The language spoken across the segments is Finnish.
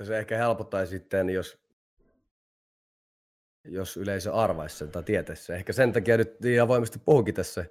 Että se ehkä helpottaisi sitten, jos, jos yleisö arvaisi sen tai tietäisi sen. Ehkä sen takia nyt ihan voimasti puhukin tässä.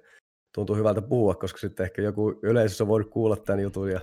Tuntuu hyvältä puhua, koska sitten ehkä joku yleisössä voi kuulla tämän jutun ja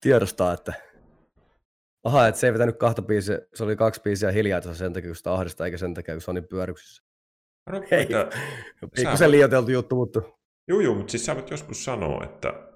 tiedostaa, että aha, että se ei vetänyt kahta biisiä, se oli kaksi biisiä hiljaa sen takia, kun sitä ahdistaa, eikä sen takia, kun se on niin pyöryksissä. No, Ei, että- pikkusen liioiteltu juttu, mutta Juu, juu, mutta siis sä voit joskus sanoa, että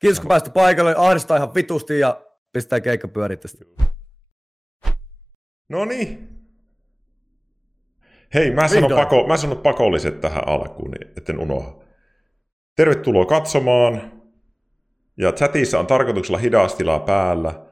kiitos kun päästä paikalle, ahdistaa ihan vitusti ja pistää keikka pyörittästä. No niin. Hei, mä sanon, pako, mä sanon pakolliset tähän alkuun, niin etten unohda. Tervetuloa katsomaan. Ja chatissa on tarkoituksella hidastilaa päällä,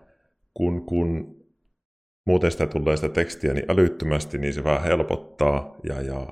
kun, kun muuten sitä tulee sitä tekstiä niin älyttömästi, niin se vähän helpottaa. Ja, ja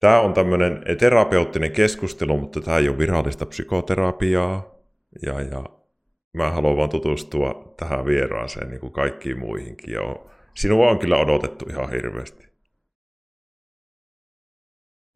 tämä on tämmöinen terapeuttinen keskustelu, mutta tämä ei ole virallista psykoterapiaa. Ja, ja mä haluan vaan tutustua tähän vieraaseen niin kuin kaikkiin muihinkin. Ja on- sinua on kyllä odotettu ihan hirveästi.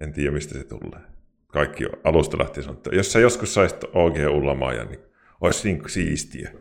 En tiedä, mistä se tulee. Kaikki on alusta lähtien sanottu. Jos sä joskus saisit OG Ullamaja, niin olisi niin siistiä.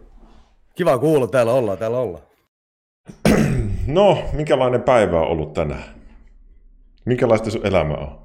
Kiva kuulla, täällä ollaan, täällä ollaan. No, minkälainen päivä on ollut tänään? Minkälaista sun elämä on?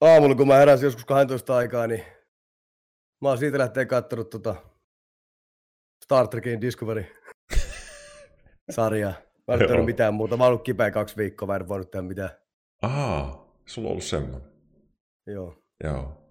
Aamulla, kun mä heräsin joskus 12 aikaa, niin mä oon siitä lähtien kattonut tota Star Trekin Discovery-sarjaa. Mä en tehnyt mitään muuta. Mä oon ollut kipeä kaksi viikkoa, mä en voinut tehdä mitään. Ahaa, sulla on ollut semmoinen. Joo. Joo.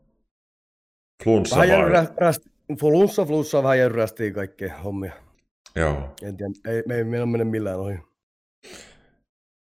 Flunssa Vähän vai? rä- rästi, flunssa, flunssa, vähän jäänyt rästiin kaikkea hommia. Joo. En tiedä, ei, me ei meillä mene millään ohi.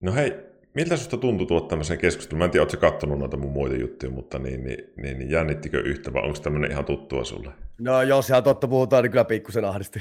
No hei, miltä susta tuntui tuot tämmöisen keskustelun? Mä en tiedä, ootko kattonut noita mun muita juttuja, mutta niin, niin, niin, niin jännittikö yhtä vai onko tämmöinen ihan tuttua sulle? No jos ihan totta puhutaan, niin kyllä pikkusen ahdisti.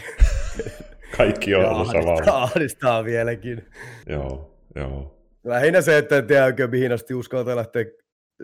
Kaikki on ollut ahdistaa, samalla. ahdistaa vieläkin. Joo, joo, Lähinnä se, että en tiedä mihin asti uskaltaa lähteä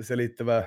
selittämään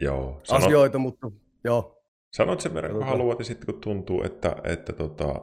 joo. Sano, asioita, mutta joo. Sanoit sen verran, kun haluat, ja sitten kun tuntuu, että, että tota,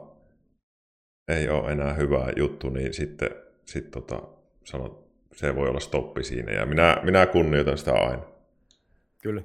ei ole enää hyvä juttu, niin sitten sit tota, sanot, se voi olla stoppi siinä. Ja minä, minä kunnioitan sitä aina. Kyllä.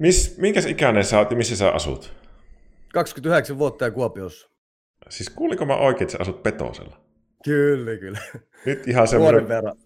Mis, minkäs ikäinen sä oot ja missä sä asut? 29 vuotta ja Kuopiossa. Siis kuulinko mä oikein, että sä asut Petosella? Kyllä, kyllä. Nyt ihan Vuoden semmoinen verran,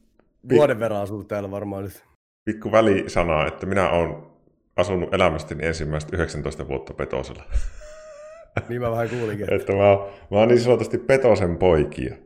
Vi- vuoden verran asuu täällä varmaan nyt. pikku välisana, että minä olen asunut elämästäni ensimmäistä 19 vuotta Petosella. Niin mä vähän kuulinkin. että mä, oon- mä oon niin sanotusti Petosen poikia.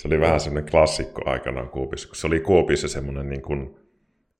Se oli vähän semmoinen klassikko aikanaan Kuopiossa, kun se oli Kuopiossa semmoinen niin kuin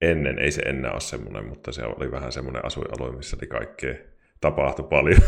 ennen, ei se enää ole semmoinen, mutta se oli vähän semmoinen asuinalue, missä oli kaikkea, tapahtui paljon.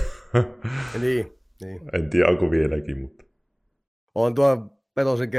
Niin, niin. en tiedä, onko vieläkin, mutta On tuo Petosen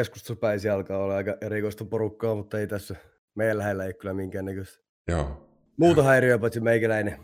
siellä alkaa olla aika erikoista porukkaa, mutta ei tässä meidän lähellä ei kyllä minkäännäköistä. joo, Muuta häiriöä paitsi meikäläinen.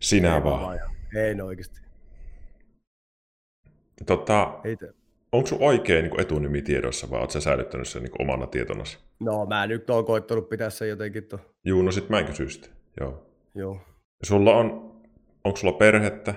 sinä Ei vaan. Ei no oikeasti. Tota, Ei te... onko sun oikein niin etunimi tiedossa vai oot sä säilyttänyt sen niin omana tietonasi? No mä nyt oon koittanut pitää sen jotenkin to. Juu, no sit mä en kysy sitä. Joo. Joo. Ja Sulla on, onko sulla perhettä?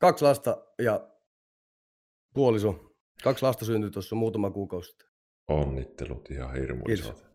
Kaksi lasta ja puoliso. Kaksi lasta syntyi tuossa muutama kuukausi sitten. Onnittelut ihan hirmu Kiitos. isot.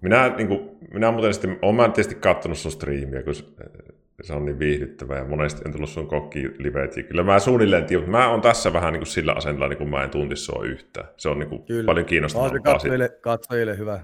Minä, niin kuin, minä muuten sitten, olen mä tietysti katsonut sun striimiä, kun se- on niin viihdyttävä ja monesti on tullut sun kokkiliveet. Ja kyllä mä suunnilleen tiedän, mutta mä oon tässä vähän niin kuin sillä asenteella, niin kuin mä en tuntisi sua yhtään. Se on niin kuin Kyllä. paljon kiinnostavampaa. katsojille, katsojille hyvä.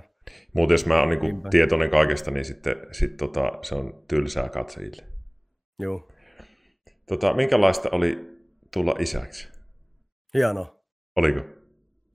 Muuten jos mä oon niin kuin tietoinen kaikesta, niin sitten sit tota, se on tylsää katsojille. Joo. Tota, minkälaista oli tulla isäksi? Hienoa. Oliko?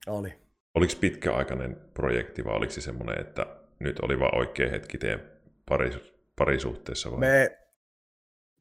Oli. Oliko pitkäaikainen projekti vai oliko se semmoinen, että nyt oli vaan oikea hetki teidän paris, parisuhteessa? Vai? Me,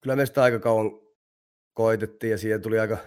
kyllä me sitä aika kauan koitettiin ja siihen tuli aika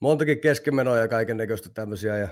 montakin keskenmenoa ja kaiken näköistä tämmöisiä. Ja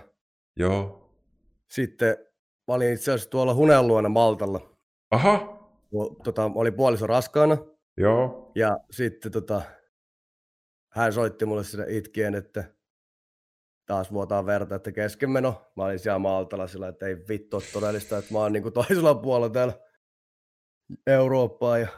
Joo. sitten mä olin itse asiassa tuolla Hunean luona Maltalla. Aha, Tota, oli puoliso raskaana joo. ja sitten tota, hän soitti mulle sinne itkien, että taas vuotaa verta, että keskenmeno. Mä olin siellä Maltalla sillä, että ei vittu todellista, että mä oon niinku toisella puolella täällä Eurooppaa ja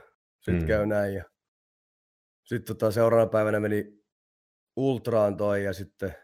sitten Mm. käy näin. Ja sitten tota, seuraavana päivänä meni ultraan toi ja sitten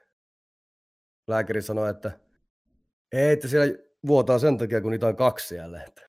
lääkäri sanoi, että ei, että siellä vuotaa sen takia, kun niitä on kaksi siellä. Että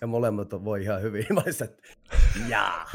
ja molemmat voi ihan hyvin. Mä olin sitä, että Jaa.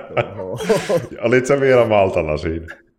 Olit sä vielä Maltalla siinä?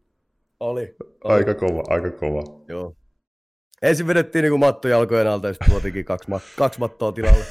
Oli. oli. Aika kova, aika kova. Joo. Ensin vedettiin niin matto jalkojen alta ja sitten tuotiinkin kaksi, mat- kaksi mattoa tilalle.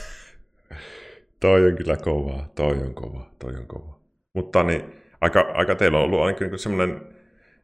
toi on kyllä kovaa, toi on kova, toi on kova. Mutta niin, aika, aika teillä on ollut ainakin niin semmoinen,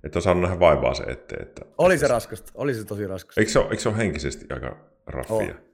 että on saanut nähdä vaivaa se eteen. Että... Oli se raskasta, oli se tosi raskasta. Eikö se ole, eikö se ole henkisesti aika raffia? Oh.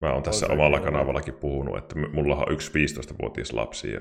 Mä oon tässä on omalla kanavallakin puhunut, että mulla on yksi 15-vuotias lapsi ja,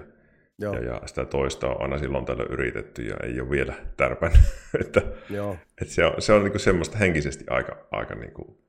Joo. ja, ja sitä toista on aina silloin tällöin yritetty ja ei ole vielä tärpännyt. että, Joo. Että se on, se on niinku semmoista henkisesti aika, aika niinku,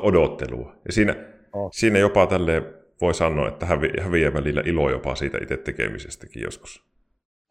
odottelua. Ja siinä, oh. siinä jopa tälle voi sanoa, että hävi, häviää välillä ilo jopa siitä itse tekemisestäkin joskus.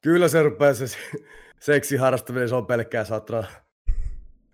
Kyllä se rupeaa se seksi harrastaminen, se on pelkkää satana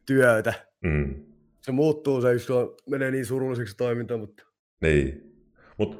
työtä. Mm se muuttuu se, jos menee niin surulliseksi toiminta, mutta... Niin. Mutta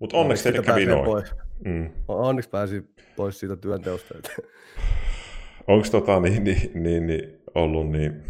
mut onneksi teille kävi noin. Pois. Mm. Onneksi pääsi pois siitä työnteosta. Onko tota, niin, niin, niin, niin, ollut niin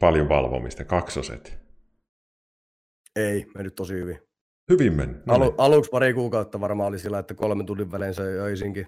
paljon valvomista, kaksoset? Ei, mennyt tosi hyvin. Hyvin meni. No Alu, niin. aluksi pari kuukautta varmaan oli sillä, että kolme tunnin välein se öisinkin.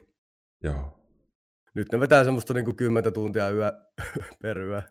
Joo. Nyt ne vetää semmoista niin kuin kymmentä tuntia yö, per yö.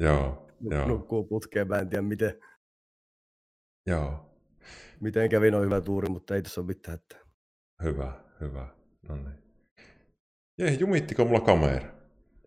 Joo. Joo. nukkuu putkeen, mä en tiedä miten. Joo. Miten kävi noin hyvä tuuri, mutta ei tässä ole mitään. Että... Hyvä, hyvä. No niin. Jee, jumittiko mulla kamera?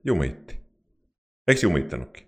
Jumitti. Eikö jumittanutkin?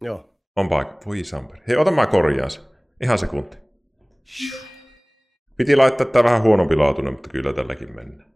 Joo. On paikka. Voi Samper. Hei, ota mä korjaan se. Ihan sekunti. Piti laittaa tää vähän huonompi laatuinen, mutta kyllä tälläkin mennään.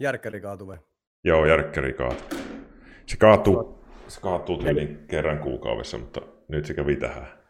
Järkkäri kaatui Joo, järkkäri kaatuu. Se kaatuu se kaatuu tyyliin kerran kuukaudessa, mutta nyt se kävi tähän.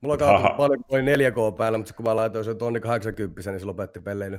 Mulla on paljon, kun oli 4K päällä, mutta kun mä laitoin sen tonni 80, niin se lopetti pelleily.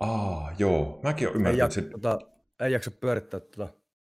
Aa, joo. Mäkin olen ymmärtänyt. Ei, jaksa, tota, ei jaksa pyörittää tota.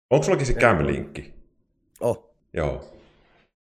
Onko sullakin se cam-linkki? Oh. Joo.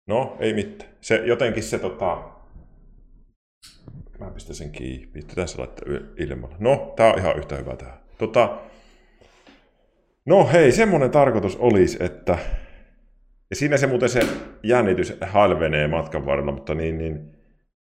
No, ei mitään. Se, jotenkin se tota... Mä pistän sen kiinni. Pistetään se laittaa ilmalla. No, tää on ihan yhtä hyvä tähän. Tota, No hei, semmoinen tarkoitus olisi, että... Ja siinä se muuten se jännitys halvenee matkan varrella, mutta niin, niin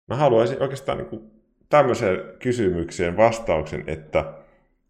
mä haluaisin oikeastaan niin tämmöiseen kysymykseen vastauksen, että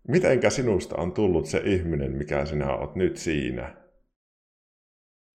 mitenkä sinusta on tullut se ihminen, mikä sinä olet nyt siinä?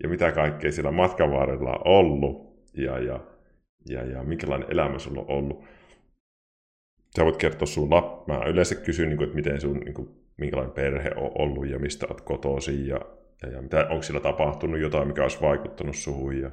Ja mitä kaikkea sillä matkan varrella on ollut? Ja, ja, ja, ja minkälainen elämä sulla on ollut? Sä voit kertoa sun lap... Mä yleensä kysyn, niin kuin, että miten sun niin kuin, minkälainen perhe on ollut ja mistä olet kotoisin ja, ja, ja mitä, onko sillä tapahtunut jotain, mikä olisi vaikuttanut suhun ja,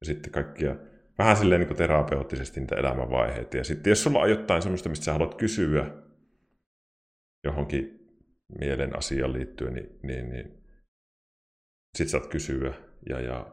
ja sitten kaikkia vähän silleen niin terapeuttisesti niitä elämänvaiheita. Ja sitten jos sulla on jotain sellaista, mistä sä haluat kysyä johonkin mielen asiaan liittyen, niin, niin, niin sit saat kysyä. Ja, ja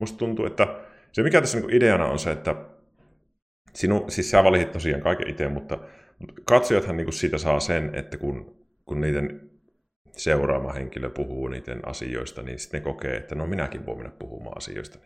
musta tuntuu, että se mikä tässä niin ideana on se, että sinu, siis sä valitit tosiaan kaiken itse, mutta katsojathan niin siitä saa sen, että kun kun niiden seuraama henkilö puhuu niiden asioista, niin sitten ne kokee, että no minäkin voin mennä puhumaan asioista.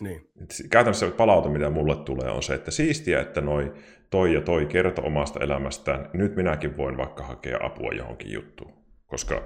Niin. Käytännössä palaute, mitä mulle tulee, on se, että siistiä, että noi, toi ja toi kertoo omasta elämästään. Nyt minäkin voin vaikka hakea apua johonkin juttuun. Koska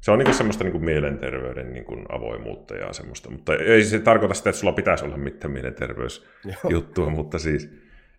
se on niinku semmoista niinku mielenterveyden niinku avoimuutta ja semmoista. Mutta ei se tarkoita sitä, että sulla pitäisi olla mitään mielenterveysjuttua, mutta siis...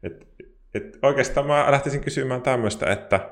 Et, et oikeastaan mä lähtisin kysymään tämmöistä, että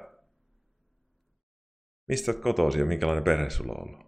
Mistä olet kotosi ja minkälainen perhe sulla on ollut?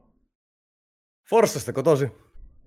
Forssasta kotosi.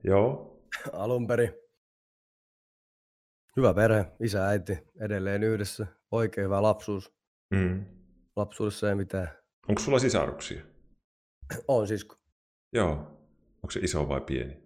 Joo. Alun perin. Hyvä perhe, isä, äiti, edelleen yhdessä. Oikein hyvä lapsuus. Mm. Lapsuudessa ei mitään. Onko sulla sisaruksia? On sisko. Joo. Onko se iso vai pieni?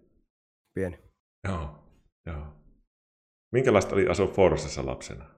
Pieni. Joo. Joo. Minkälaista oli asua Forssassa lapsena?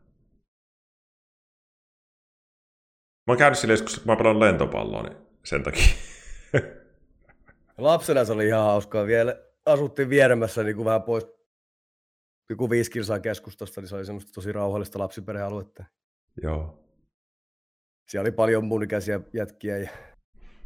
Mä oon käynyt sille joskus, kun mä pelaan lentopalloa, niin sen takia. Lapsena se oli ihan hauskaa. Vielä asuttiin vieremässä niin kuin vähän pois joku viisi kilsaa keskustasta, niin se oli semmoista tosi rauhallista lapsiperhealuetta. Joo. Siellä oli paljon mun ikäisiä jätkiä ja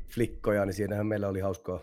flikkoja, niin siinähän meillä oli hauskaa.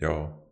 Joo.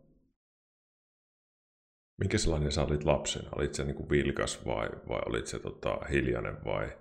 Minkä sellainen sä olit lapsena? Olit se niin vilkas vai, vai olit se tota, hiljainen vai?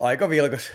Aika vilkas.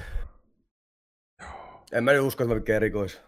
En mä nyt usko, että mä mikään erikois,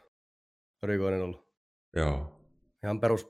erikoinen ollut. Joo. Ihan perus...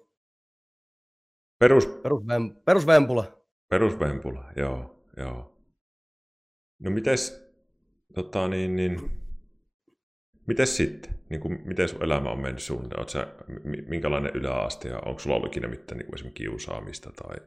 Perus... Perus, vem, perus vempula. Perus vempula, joo, joo. No mites, tota, niin, niin, miten sitten? Niin kuin, miten sun elämä on mennyt suunnilleen? Oot sä, minkälainen yläaste ja onko sulla ollut ikinä mitään niin kuin esimerkiksi kiusaamista? Tai...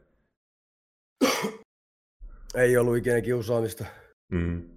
Ei ollut ikinä kiusaamista. Mm.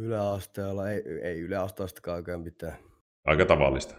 Yläasteella, ei, ei yläasteestakaan oikein mitään. Aika tavallista.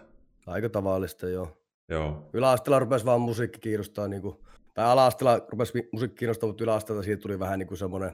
Aika tavallista, joo. Joo. Yläasteella rupesi vaan musiikki kiinnostaa, niin kuin, tai ala-asteella rupesi musiikki kiinnostaa, mutta yläasteella siitä tuli vähän niin kuin semmoinen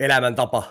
elämäntapa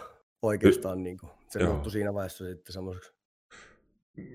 oikeastaan. Niin kuin. Se muuttui siinä vaiheessa sitten semmoiseksi.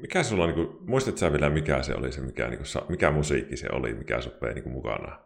Mikä sulla, niin kuin, muistatko sä vielä, mikä se oli se, mikä, niin kuin, mikä musiikki se oli, mikä vei niin mukana?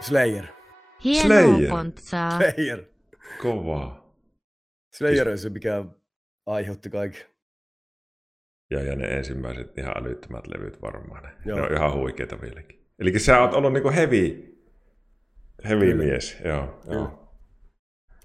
Slayer. Slayer. Slayer. Kovaa. Slayer on se, mikä aiheutti kaiken. Ja, ja ne ensimmäiset ihan älyttömät levyt varmaan. Ne, Joo. ne on ihan huikeita vieläkin. Eli sä oot ollut niinku heavy, heavy mies. Joo, joo.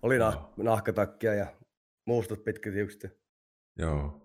Oli nah- nahkatakkia ja muustat pitkät hiukset. Joo.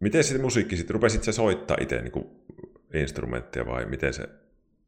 Miten sitten musiikki sitten? Rupesit sä soittaa itse niin instrumenttia vai miten se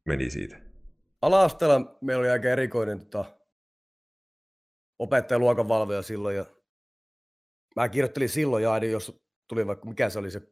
meni siitä? Ala-asteella meillä oli aika erikoinen tota, opettaja luokanvalvoja silloin ja mä kirjoittelin silloin ja aina, jos tuli vaikka, mikä se oli se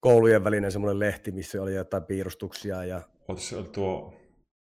koulujen välinen semmoinen lehti, missä oli jotain piirustuksia. Ja... se oli tuo,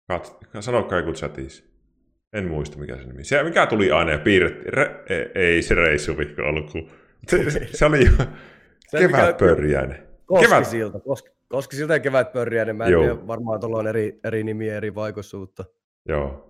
kat... sanokaa joku chatis. En muista mikä se nimi. Se, mikä tuli aina ja. Re... Ei, ei se reissuvihko ollut, kun... se, se oli jo kevätpörjäinen. Koskisilta, Kevät... Koski, Koskisilta ja kevätpörjäinen. Mä en Joo. tiedä, varmaan tuolla on eri, eri nimiä eri paikoissa, mutta... Joo.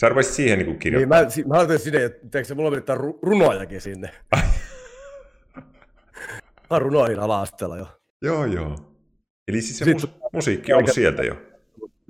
Sä rupesit siihen niin kirjoittamaan. Niin, mä, mä ajattelin sinne, että teekö mulla pitää ru- runojakin sinne. mä runoihin ala-asteella jo. Joo, joo. Eli siis se sitten, mus- musiikki on ollut sieltä jo.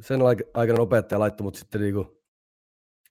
Sen aikana opettaja laittoi mut sitten niinku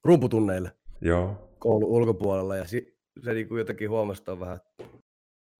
rumputunneille. Joo. Koulun ulkopuolella ja si- se niinku jotenkin huomasi vähän.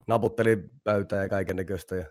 Naputteli pöytää ja kaiken näköistä ja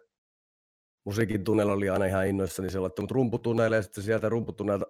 musiikin tunnella oli aina ihan innoissa, niin se laittoi mut rumputunneille ja sitten sieltä rumputunneilta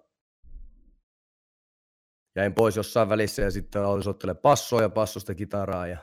jäin pois jossain välissä ja sitten aloin soittelemaan passoa ja passosta kitaraa ja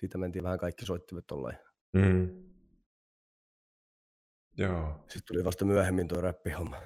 siitä mentiin vähän kaikki soittimet tolleen. Mm. Joo. Sitten tuli vasta myöhemmin tuo räppihomma.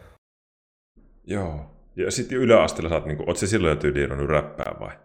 Joo. Ja sitten yläasteella oot, niin oot se silloin jo tyyliin räppää vai?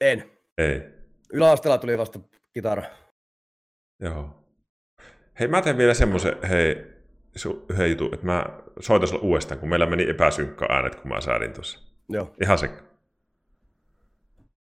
En. Ei. Yläasteella tuli vasta kitara. Joo. Hei, mä teen vielä semmoisen, hei, yhden jutun, että mä soitan sulle uudestaan, kun meillä meni epäsynkkä äänet, kun mä säädin tuossa. Joo. Ihan sekka.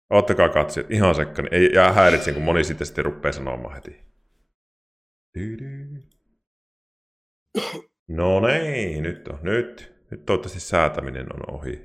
Ottakaa katsojat, ihan sekka. Niin ei jää häiritsen, kun moni sitten, sitten rupeaa sanomaan heti. No niin, nyt on. Nyt. Nyt toivottavasti säätäminen on ohi.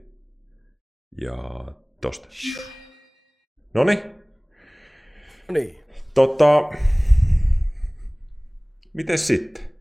Ja tosta. No niin. Niin. Tota, miten sitten?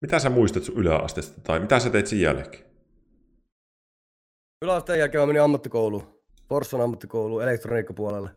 Mitä sä muistat sun yläasteesta tai mitä sä teit sen jälkeen? Yläasteen jälkeen mä menin ammattikouluun. Forsson ammattikouluun elektroniikkapuolelle.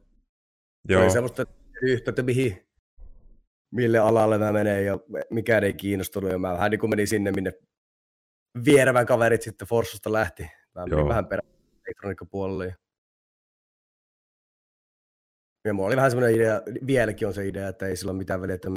Joo. Oli semmoista yhtä, että mihin, mille alalle mä menen ja mikä ei kiinnostunut. Ja mä vähän niin kuin menin sinne, minne vierevän kaverit sitten Forssosta lähti. Mä menin Joo. vähän perään elektroniikkapuolelle. Ja mulla oli vähän semmoinen idea, vieläkin on se idea, että ei sillä ole mitään väliä, että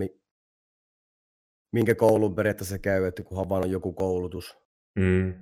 minkä koulun periaatteessa käy, että kunhan vaan on joku koulutus. Mm.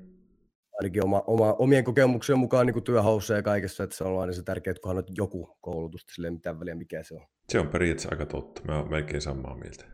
Ainakin oma, oma, omien kokemuksien mukaan niin työhaussa ja kaikessa, että se on aina se tärkeää, että kunhan on joku koulutus, sille ei mitään väliä mikä se on. Se on periaatteessa aika totta. Mä oon melkein samaa mieltä.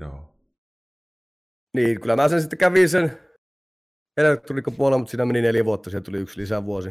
Joo. Niin, kyllä mä sen sitten kävin sen elektroniikkapuolella, mutta siinä meni neljä vuotta, siellä tuli yksi lisävuosi.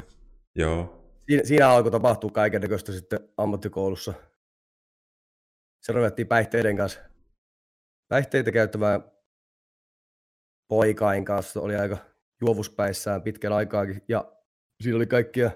Joo. Siinä, siinä alkoi tapahtua kaiken näköistä sitten ammattikoulussa. Se ruvettiin päihteiden kanssa päihteitä käyttävää poikain kanssa oli aika juovuspäissään pitkän aikaakin. Ja siinä oli kaikkia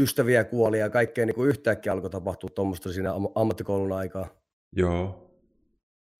ystäviä kuoli ja kaikkea niin kuin yhtäkkiä alkoi tapahtua tuommoista siinä ammattikoulun aikaa. Joo.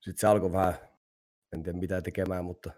Sitten se alkoi vähän, en tiedä mitä tekemään, mutta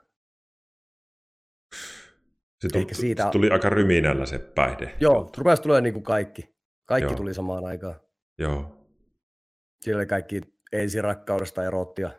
se tuli, siitä... se tuli aika ryminällä se päihde. Joo, rupesi tulee niin kuin kaikki. Kaikki Joo. tuli samaan aikaan. Joo. Siellä oli kaikki ensin rakkaudesta erotti ja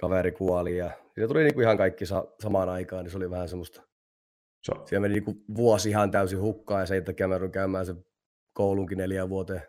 kaveri kuoli ja siitä tuli niinku ihan kaikki sa- samaan aikaan, niin se oli vähän semmoista. So. Siellä meni niinku vuosi ihan täysin hukkaan ja sen takia mä käymään sen koulunkin neljä vuoteen.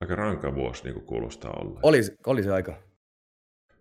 Aika rankka vuosi niin kuulostaa olla. Oli, oli se aika.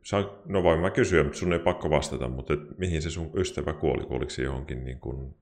Saa, no voin mä kysyä, mutta sun ei pakko vastata, mutta et mihin se sun ystävä kuoli? Kuoliko se johonkin niin kuin...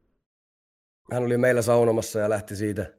Hän oli meillä saunomassa ja lähti siitä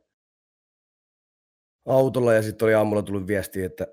autolla ja sitten oli aamulla tullut viesti, että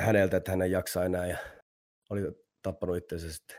häneltä, että hän ei jaksa enää ja oli tappanut itsensä sitten.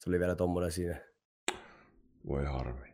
Se oli vielä tommonen siinä. Voi harmi.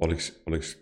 Oliks, oliks,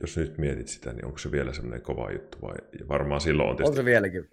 jos nyt mietit sitä, niin onko se vielä semmoinen kova juttu vai ja varmaan silloin on tietysti... On se vieläkin.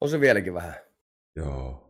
On se vieläkin vähän. Joo.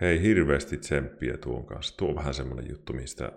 Hei, hirveästi tsemppiä tuon kanssa. Tuo on vähän semmoinen juttu, mistä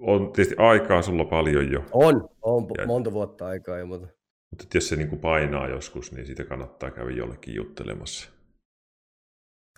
on tietysti aikaa sulla paljon jo. On, on ja... monta vuotta aikaa jo, mutta... Mutta jos se niin kuin painaa joskus, niin siitä kannattaa käydä jollekin juttelemassa.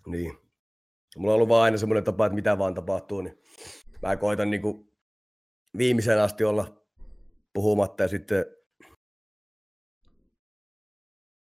Niin. Mulla on ollut vaan aina semmoinen tapa, että mitä vaan tapahtuu, niin mä koitan niin kuin viimeisen asti olla puhumatta ja sitten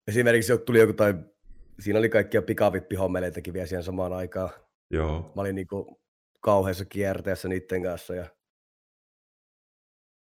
esimerkiksi tuli joku tai siinä oli kaikkia pikavippihommeleitakin vielä siihen samaan aikaan. Joo. Mä olin niin kuin kauheassa kierteessä niiden kanssa ja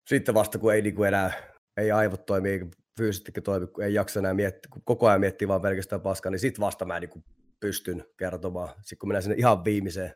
sitten vasta kun ei niin kuin enää, ei aivot toimi, eikä fyysisesti toimi, kun ei jaksa enää miettiä, kun koko ajan miettii vaan pelkästään paskaa, niin sitten vasta mä niin kuin pystyn kertomaan, sitten kun mennään sinne ihan viimeiseen.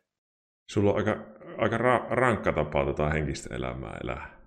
Sulla on aika, aika ra- rankka tapa tota henkistä elämää elää.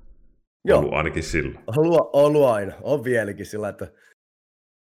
Joo. Ollut ainakin silloin. On ollut aina, on vieläkin sillä, että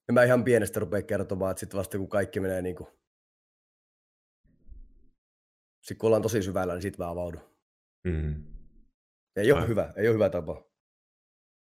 en mä ihan pienestä rupea kertomaan, että sitten vasta kun kaikki menee niin kuin... Sitten kun ollaan tosi syvällä, niin sitten mä avaudun. Mm. Ei ole Ai. hyvä, ei ole hyvä tapa.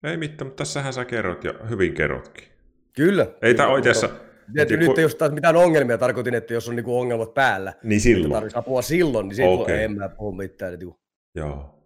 Ei mitään, mutta tässähän sä kerrot ja hyvin kerrotkin. Kyllä. Ei tämä oikeassa... Tietysti nyt ei jos taas mitään ongelmia, tarkoitin, että jos on niinku ongelmat päällä, niin silloin. tarvitsisi apua silloin, niin silloin okay. en mä puhu mitään. Niin Joo.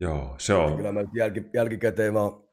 Joo, se on. Kyllä mä jälki, jälkikäteen mä oon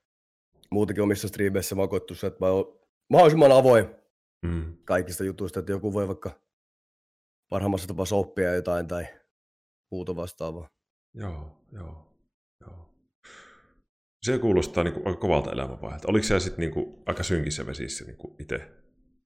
muutenkin omissa striimeissä mä oon että mä oon mahdollisimman avoin mm. kaikista jutuista, että joku voi vaikka parhaimmassa tapauksessa oppia jotain tai muuta vastaavaa. Joo, joo, joo. Se kuulostaa niin kuin aika kovalta elämänvaiheelta. Oliko se sitten niin kuin aika synkissä vesissä niin kuin itse?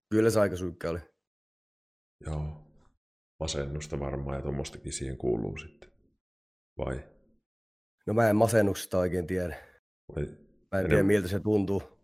Kyllä se aika synkkä oli. Joo. Masennusta varmaan ja tuommoistakin siihen kuuluu sitten. Vai? No mä en masennuksesta oikein tiedä. Vai? Mä en tiedä, miltä se tuntuu.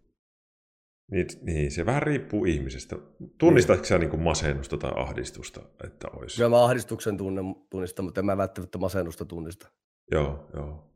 Niin, niin, se vähän riippuu ihmisestä. Tunnistatko sä niin masennusta tai ahdistusta? Että olisi? Kyllä mä ahdistuksen tunne, tunnistan, mutta en mä välttämättä masennusta tunnista. Joo, joo.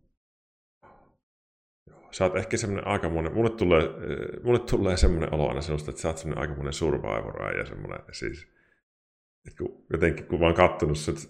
joo. Sä oot ehkä semmoinen aikamoinen, mulle tulee, mulle tulee semmoinen olo aina sellaista, että sä oot semmoinen aikamoinen survivor ja semmoinen siis, että kun, jotenkin kun vaan kattonut, että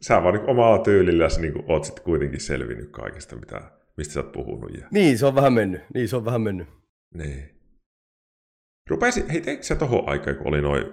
sä vaan niin omalla tyylillä niin oot sitten kuitenkin selvinnyt kaikesta, mitä, mistä sä oot puhunut. Ja... Niin, se on vähän mennyt. Niin, se on vähän mennyt. Niin. Rupesi, hei, teikö sä tohon aikaan, kun oli noin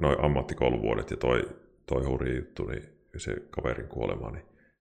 noi ammattikouluvuodet ja toi, toi hurja juttu, niin se kaverin kuolema, niin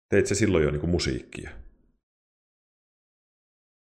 teit sä silloin jo niin musiikkia?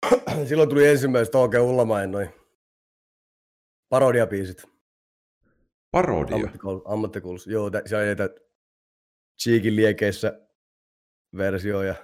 silloin tuli ensimmäiset oikein Ullamain noin parodiapiisit. Parodia? Ammattikoulu, ammattikoulussa. Joo, tä, siellä oli näitä Cheekin liekeissä versioja.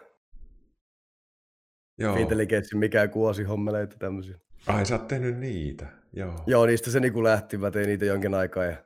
Joo. Intelligenssin mikään kuosi hommeleita tämmöisiä. Ai sä oot tehnyt niitä, joo. Joo, niistä se niinku lähti. Mä tein niitä jonkin aikaa ja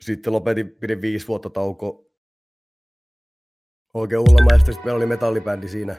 sitten lopetin, pidin viisi vuotta tauko oikein Ullamaista. Sitten meillä oli metallibändi siinä.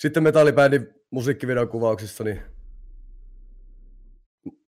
Sitten metallibändin musiikkivideon kuvauksissa, niin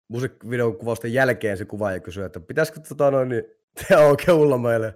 musiikkivideon kuvausten jälkeen se kuvaaja kysyi, että pitäisikö tota noin, niin tehdä oikein Ullamaille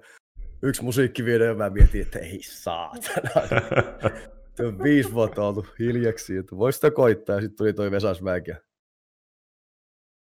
yksi musiikkivideo, ja mä mietin, että ei saatana. on viisi vuotta oltu hiljaksi, että voisi sitä koittaa, sitten tuli toi Vesasmäki, ja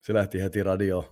se lähti heti radioon.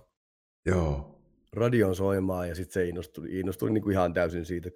Joo. Radion soimaan, ja sitten se innostui, innostui niin kuin ihan täysin siitä.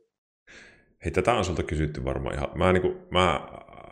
Hei, tätä on sulta kysytty varmaan ihan. Mä, niin kuin, mä,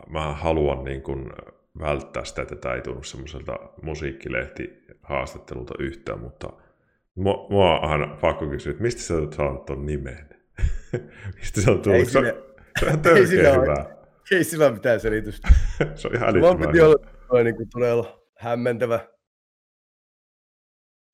mä haluan niin kuin välttää sitä, että tämä ei tunnu semmoiselta musiikkilehti-haastattelulta yhtään, mutta mua, mua on aina pakko kysyä, että mistä sä oot saanut ton nimen? mistä se on tullut? Ei se, on ei sillä hyvä. Ei sillä ole mitään selitystä. se on ihan älyttömän Mulla piti olla niin kuin todella hämmentävä,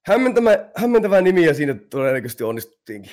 hämmentävä, hämmentävä nimi ja siinä todennäköisesti onnistuttiinkin.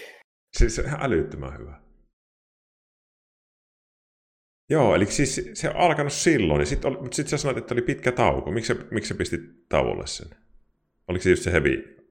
Siis se on ihan älyttömän hyvä. Joo, eli siis se on alkanut silloin, ja sit oli, mutta sitten sä sanoit, että oli pitkä tauko. Miksi sä, miksi sä pistit tauolle sen? Oliko se just se heavy?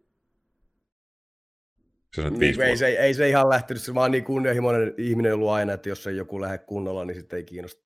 Niin, ei, se, ei se ihan lähtenyt, se vaan niin kunnianhimoinen ihminen ollut aina, että jos ei joku lähde kunnolla, niin sitten ei kiinnosta.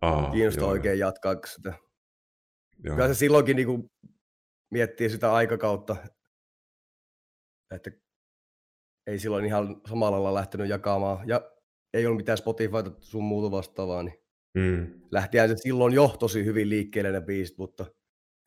Aa, kiinnostaa joo, oikein jatkaa sitä. Joo. Kyllä se silloinkin niin kuin miettii sitä aikakautta, että ei silloin ihan samalla lailla lähtenyt jakamaan. Ja ei ollut mitään Spotifyta sun muuta vastaavaa, niin Mm. lähtihän se silloin jo tosi hyvin liikkeelle ne biisit, mutta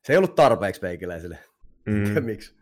se ei ollut tarpeeksi meikäläiselle. Mm. Miksi?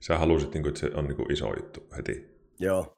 Sä halusit, niin kuin, että se on niin kuin iso juttu heti. Joo.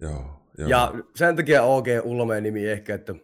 Joo, joo. Ja sen takia OG Ulmeen nimi ehkä, että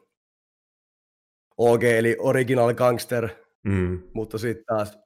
OG eli Original Gangster, Mm. mutta sitten taas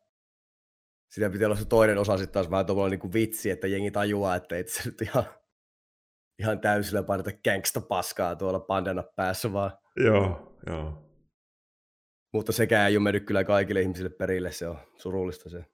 sitä pitää olla se toinen osa sitten taas vähän tuolla niin vitsi, että jengi tajuaa, että ei se nyt ihan, ihan täysillä painata gangsta paskaa tuolla pandana päässä vaan. Joo, joo. Mutta sekään ei ole mennyt kyllä kaikille ihmisille perille, se on surullista se.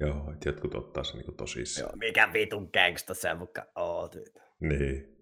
Joo, että jotkut ottaa se niin tosissaan. Joo, mikä vitun gangsta sä muka oot. Niin.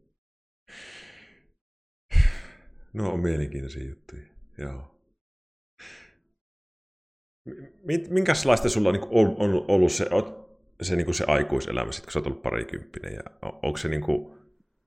No on mielenkiintoisia juttuja, joo. M- minkälaista sulla on, niin on, on ollut se, se, niin se aikuiselämä, sit, kun sä oot ollut parikymppinen? Ja on, onko, se, niin kuin,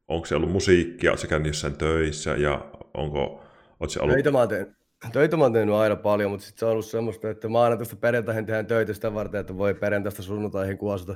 onko se ollut musiikkia, ootko käynyt jossain töissä ja onko, oot se ollut... Töitä mä, oon tehnyt, töitä mä oon tehnyt aina paljon, mutta sitten se on ollut semmoista, että maanantaista perjantaihin tehdään töitä sitä varten, että voi perjantaista sunnuntaihin kuosta.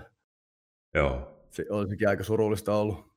Joo. Se olisikin aika surullista ollut.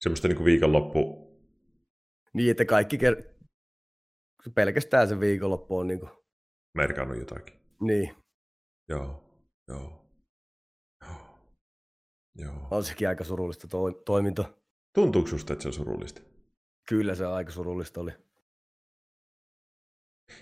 Semmoista niin kuin viikonloppu... Niin, että kaikki ker- pelkästään se viikonloppu on niin kuin... Merkannut jotakin. Niin. Joo, joo. Joo. Joo. On sekin aika surullista to- toiminta. Tuntuuko susta, että se on surullista? Kyllä se aika surullista oli.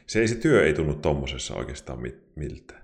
Se, ei, se työ ei tunnu tommosessa oikeastaan mit, miltä.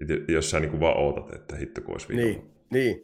Et jos sä niin vaan ootat, että hitto kun olisi Niin, niin.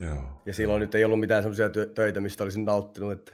Joo. Ja silloin nyt ei ollut mitään semmoisia työ- töitä, mistä olisin nauttinut, että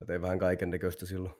mä tein vähän kaiken näköistä silloin.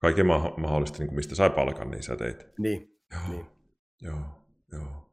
Kaiken ma- mahdollista, niin kuin mistä sai palkan, niin sä teit. Niin. Joo, Niin. joo, joo.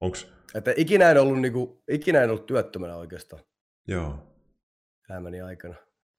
Onks, Että ikinä en ollut, niinku, ikinä en ollut työttömänä oikeastaan joo, elämäni aikana.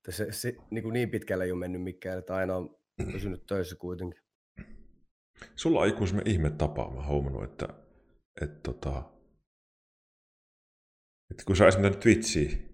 Se, se niinku niin pitkälle ei ole mennyt mikään, että aina on pysynyt töissä kuitenkin. sulla on semmoinen ihme tapa, mä huomannut, että, että, tota, että kun sä esimerkiksi Twitchiin,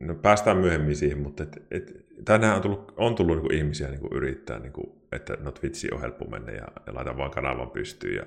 no päästään myöhemmin siihen, mutta et, et, tänään on tullut, on tullut niin ihmisiä niin yrittää, niin kuin, että no Twitchiin on helppo mennä ja, ja laita vaan kanavan pystyyn. Ja,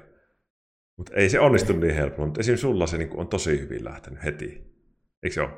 mutta ei se onnistu niin helppo, mutta esimerkiksi sulla se niin kuin, on tosi hyvin lähtenyt heti. Eikö se ole?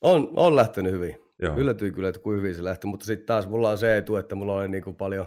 On, on lähtenyt hyvin. Joo. Yllätyin kyllä, että kuin hyvin se lähti, mutta sitten taas mulla on se etu, että mulla oli niinku paljon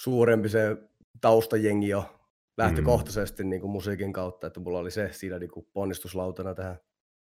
suurempi se taustajengi jo lähtökohtaisesti mm. niinku musiikin kautta, että mulla oli se siinä niinku ponnistuslautana tähän.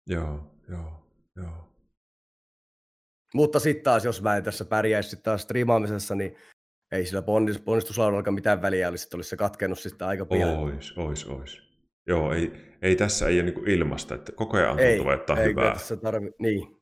Joo, joo, joo. Mutta sitten taas, jos mä en tässä pärjäisi sit taas striimaamisessa, niin ei sillä ponnis- ponnistuslaudallakaan mitään väliä olisi, että olisi se katkennut sitten aika pian. Ois, ois, ois. Joo, ei, ei tässä ei ole niin ilmasta, että koko ajan ei, tuntuu, että on ei hyvää. tässä tarvi, niin.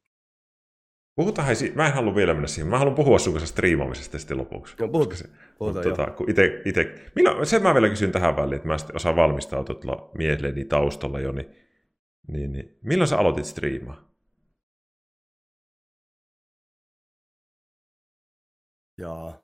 Puhutaan, hei, mä en halua vielä mennä siihen. Mä haluan puhua sun kanssa striimaamisesta sitten lopuksi. No, puhutaan, se, puhutaan mutta, tota, kun ite, ite, milloin, sen mä vielä kysyn tähän väliin, että mä osaan valmistautua tuolla miehelleni taustalla jo, niin, niin, niin, milloin sä aloitit striimaa? Jaa.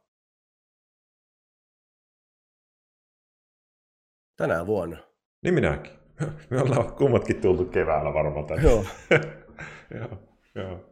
Tänä vuonna. Niin minäkin. Me ollaan kummatkin tultu keväällä varmaan tänne. Joo. joo, joo.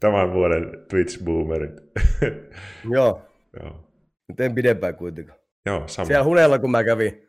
Tämän vuoden Twitch-boomerit. Joo. joo. Nyt en pidempään kuitenkaan. Joo, sama. Siellä Hunella, kun mä kävin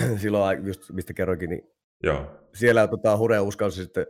silloin, just mistä kerroinkin, niin Joo. siellä tota, Hure uskalsi sitten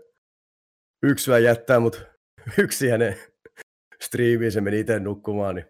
yksyä jättää, mutta yksi hänen striimiin se meni itse nukkumaan, niin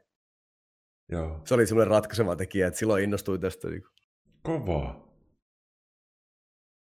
Joo. se oli semmoinen ratkaiseva tekijä, että silloin innostui tästä. Niin Kovaa.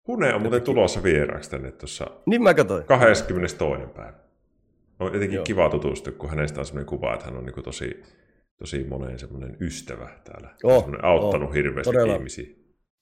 Hune on muuten tulossa vieraaksi tänne tuossa Niin mä katsoin. 22. päivä. On jotenkin Joo. kiva tutustua, kun hänestä on sellainen kuva, että hän on niin tosi, tosi monen semmoinen ystävä täällä. Oh, Semmoinen auttanut oh, hirveästi todella. ihmisiä.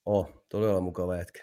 Oh, todella mukava hetki.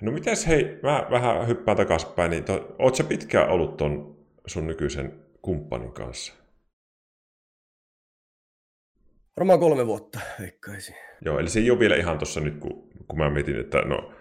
No mitäs hei, mä vähän hyppään takaspäin, niin to, oot sä pitkään ollut ton sun nykyisen kumppanin kanssa? Varmaan kolme vuotta, veikkaisin. Joo, eli se ei ole vielä ihan tuossa nyt, kun, kun mä mietin, että no,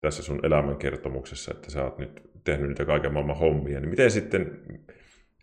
tässä sun elämänkertomuksessa, että sä oot nyt tehnyt niitä kaiken maailman hommia, niin miten sitten,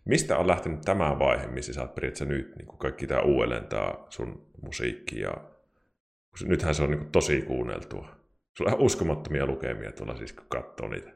mistä on lähtenyt tämä vaihe, missä sä oot periaatteessa nyt, niin kuin kaikki tämä uudellentaa sun musiikki ja nythän se on niin kuin tosi kuunneltua. Sulla on ihan uskomattomia lukemia tuolla siis, kun katsoo niitä.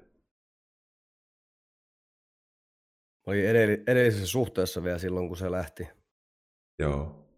Oli edell- edellisessä suhteessa vielä silloin, kun se lähti, Joo.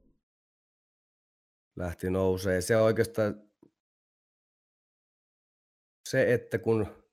lähti nousee. Se on oikeastaan se, että kun...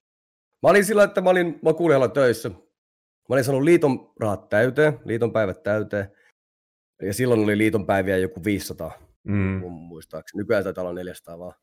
Mä olin sillä, että mä olin makuulihalla töissä. Mä olin saanut liiton rahat täyteen, liiton päivät täyteen. Ja silloin oli liiton päiviä joku 500, Mm. muistaakseni. Nykyään taitaa olla 400 vaan.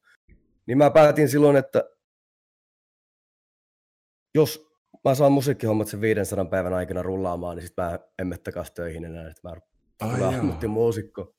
Niin mä päätin silloin, että jos mä saan musiikkihommat sen 500 päivän aikana rullaamaan, niin sit mä en mene takaisin töihin enää, että mä joo. ammattimuusikko.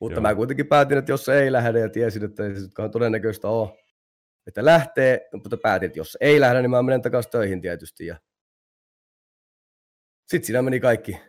Mutta Joo. mä kuitenkin päätin, että jos se ei lähde ja tiesin, että ei se todennäköistä ole, että lähtee, mutta päätin, että jos ei lähde, niin mä menen takaisin töihin tietysti. Ja... Sitten siinä meni kaikki,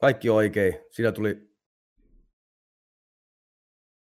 kaikki oikein. Siinä tuli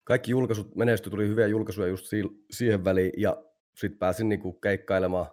kaikki julkaisut menestyi, tuli hyviä julkaisuja just si- siihen väliin ja sitten pääsin niinku keikkailemaan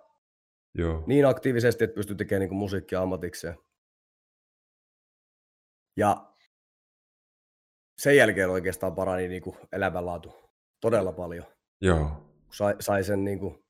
Joo. niin aktiivisesti, että pystyi tekemään niinku musiikkia ammatikseen. Ja sen jälkeen oikeastaan parani niinku elämänlaatu todella paljon. Joo. Sai, sai sen niinku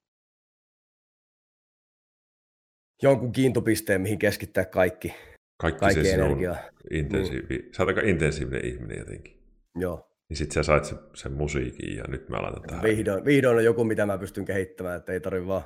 jonkun kiintopisteen, mihin keskittää kaikki, Kaikki, kaikki se sinun energiaa. intensiivi... Sä oot aika intensiivinen ihminen jotenkin. Joo. Niin sit sä sait sen, sen musiikin ja nyt mä laitan tähän. Vihdoin, vihdoin on joku, mitä mä pystyn kehittämään, että ei tarvi vaan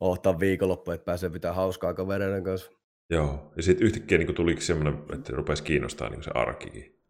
ottaa viikonloppu, että pääsee pitää hauskaa kavereiden kanssa. Joo. Ja sitten yhtäkkiä niin tuliko semmoinen, että rupesi kiinnostaa niin se arkikin.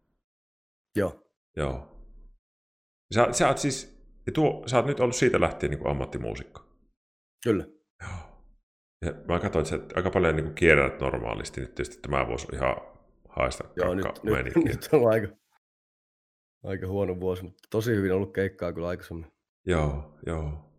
Joo. Joo. Sä, sä oot siis, ja tuo, sä oot nyt ollut siitä lähtien niin ammattimuusikko. Kyllä. Joo. Ja mä katsoin, että sä aika paljon niin kierrät normaalisti. Nyt tietysti tämä voisi ihan haista Joo, nyt, nyt, nyt on aika, aika huono vuosi, mutta tosi hyvin ollut keikkaa kyllä aikaisemmin. Joo, joo.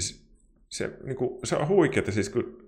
Siis se, niin kuin, se on huikeaa, siis kun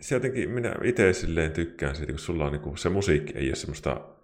se jotenkin minä itse silleen tykkään siitä, kun sulla on niin kuin, se musiikki ei ole semmoista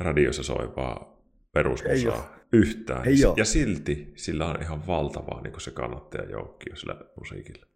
radiossa soivaa perusmusaa yhtään. Ei oo. ja silti sillä on ihan valtavaa niin kuin se kannattajajoukki sillä musiikilla.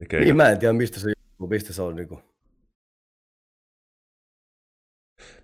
Ja keikat- Niin, mä en tiedä, mistä se, mistä se on niinku.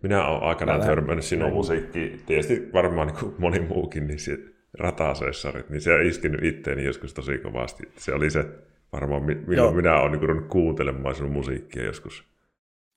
Minä olen aikanaan Mä törmännyt sinun musiikkiin, tietysti varmaan niin kuin moni muukin, niin se ratasessarit, niin se on iskenyt itteeni joskus tosi kovasti. Se oli se varmaan, mi- milloin Joo. minä olen niin ruvennut kuuntelemaan sinun musiikkia joskus.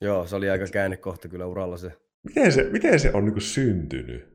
Joo, se oli aika käännekohta kyllä uralla se. Miten se, miten se on niin kuin syntynyt?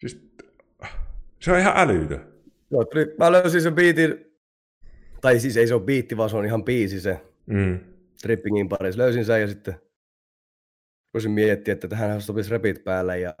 Siis, se on ihan älytön. Joo, tuli, mä löysin sen biitin, tai siis ei se ole biitti, vaan se on ihan biisi se Mm. Trippingin parissa. Löysin sen ja sitten voisin miettiä, että tähän sopisi repit päälle ja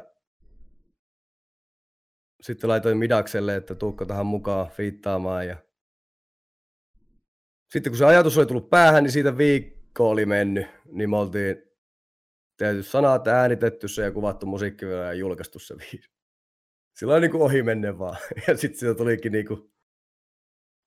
sitten laitoin Midakselle, että tuukko tähän mukaan fiittaamaan ja sitten kun se ajatus oli tullut päähän, niin siitä viikko oli mennyt, niin me oltiin tehty sanat, äänitetty se ja kuvattu musiikkivideo ja julkaistu se biisi. Sillä on niin kuin ohi menne vaan. Ja sitten siitä tulikin niin kuin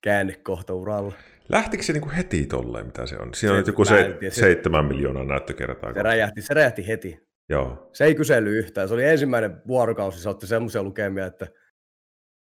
käännekohta uralla. Lähtikö se niin kuin heti tolleen, mitä se on? Siinä on Se- nyt joku se, seitsemän miljoonaa näyttökertaa. Se räjähti, se räjähti heti. Joo, Se ei kysely yhtään. Se oli ensimmäinen vuorokausi, se otti semmoisia lukemia, että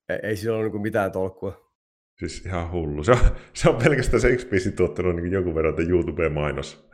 ei, ei sillä ole niin mitään tolkkua. siis ihan hullu. Se on, se on pelkästään se yksi biisi tuottanut niin jonkun verran että YouTube-mainos.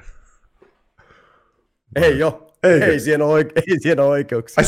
Ei jo. Eikö? Ei siihen ole, oike- ei siihen ole oikeuksia.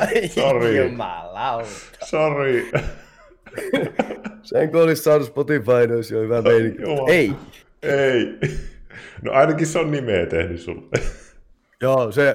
Ai, ei, sorry, Jumalauta. sorry. Sen kun olisi saanut Spotify, niin olisi jo hyvä meininki. Ei. Ei. No ainakin se on nimeä tehnyt sulle. Joo, se,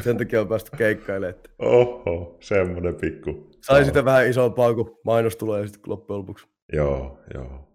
sen takia on päästy keikkailemaan. Oho, semmonen pikku. sai sitä vähän isompaa, kun mainos tulee sitten loppujen lopuksi. Joo, joo.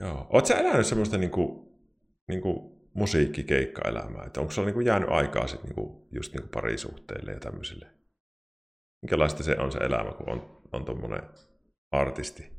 Joo. Oot sä elänyt semmoista niinku, niinku musiikkikeikkaelämää? Että onko sulla niinku jäänyt aikaa sit niinku, just niinku parisuhteille ja tämmöisille? Minkälaista se on se elämä, kun on, on tommonen artisti?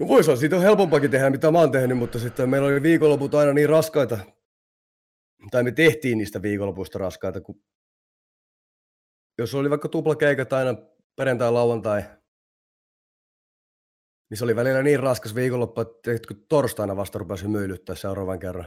No voisi olla, siitä on helpompakin tehdä, mitä mä oon tehnyt, mutta sitten meillä oli viikonloput aina niin raskaita, tai me tehtiin niistä viikonlopuista raskaita, kun jos oli vaikka tuplakeikat aina perjantai, lauantai, niin se oli välillä niin raskas viikonloppu, että torstaina vasta rupesi hymyilyttää seuraavan kerran.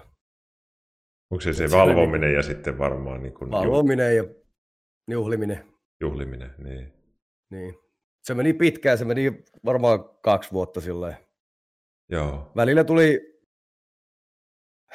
Onko se se se valvominen ja sitten varmaan niinku ju- Valvominen ja juhliminen. juhliminen? Niin. Niin. Se meni pitkään, se meni varmaan kaksi vuotta silleen. Joo, Välillä tuli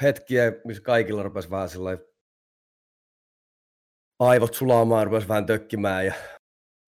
hetkiä, missä kaikilla rupesi vähän sillä aivot sulaamaan, rupesi vähän tökkimään ja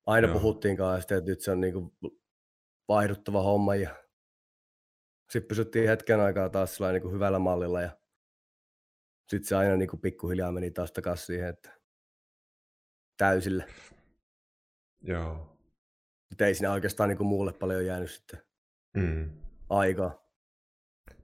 aina Joo. puhuttiin kanssa, että nyt se on niinku vaihduttava homma ja sitten pysyttiin hetken aikaa taas niin kuin hyvällä mallilla ja sitten se aina niin kuin pikkuhiljaa meni taas takaisin siihen, että täysille. Joo. Mutta ei siinä oikeastaan niin kuin muulle paljon jäänyt sitten Mm. aikaa.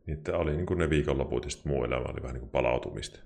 Niin, että oli niin kuin ne viikonloput ja sitten muu elämä oli vähän niin kuin palautumista.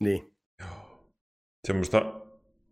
Niin, Joo. Semmoista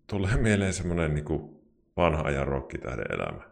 tulee mieleen semmoinen niin kuin vanha ajan rokkitähden elämä.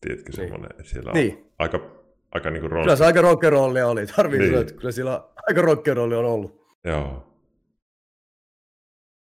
Tiedätkö Niin. semmoinen, että siellä on niin. aika, aika niin kuin Kyllä se aika rock'n'rollia oli. Tarvii Niin. sanoa, että kyllä sillä aika rock'n'rolli on ollut. Joo.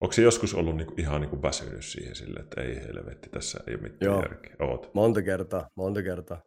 Onko se joskus ollut niinku ihan niinku väsynyt siihen sille, että ei helvetti, tässä ei ole mitään Joo. järkeä? Oot. Monta kertaa, monta kertaa.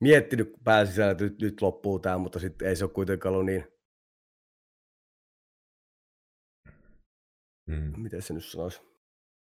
Miettinyt pään sisällä, että nyt, nyt loppuu tämä, mutta sitten ei se ole kuitenkaan ollut niin, Mm. miten se nyt sanoisi.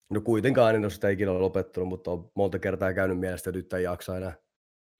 No kuitenkaan en ole sitä ikinä lopettanut, mutta on monta kertaa käynyt mielestä, että nyt ei jaksa enää.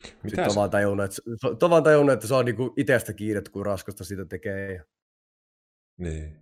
Mitä Sitten on vaan tajunnut, että, on vaan tajunnut, että se on niinku itsestä kiinni, että kuin raskasta sitä tekee. Niin.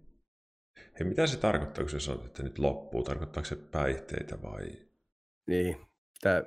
Hei, mitä se tarkoittaa, kun sä sanot, että nyt loppuu? Tarkoittaako se päihteitä vai? niin, sitä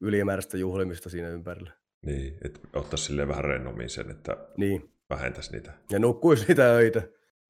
ylimääräistä juhlimista siinä ympärillä. Niin, että ottaisi silleen vähän rennommin sen, että Niin, vähentäisi niitä. ja nukkuisi niitä öitä.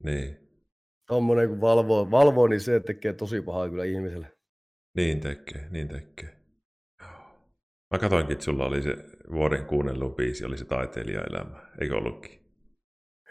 Niin, Tommonen kun valvoo, valvoo, niin se tekee tosi pahaa kyllä ihmiselle. niin tekee, niin tekee. Mä katoinkin, että sulla oli se vuoden kuunnellut biisi, oli se taiteilijaelämä, eikö ollutkin?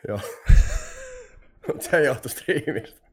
Joo. Se ei johtu striimistä.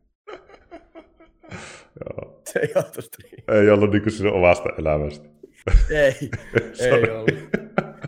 Joo. Se ei johtu striimistä. Ei ollut niin sinun omasta elämästä. Ei, ei ollut.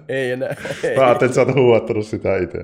Ei enää. Ei. Mä ajattelin, että sä oot huuattanut sitä itse.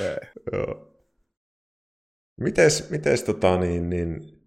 Ei. Joo. Mites, mites tota niin, niin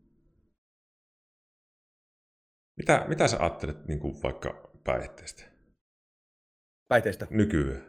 mitä, mitä sä ajattelet niin kuin vaikka päihteestä Päihteistä. nykyään?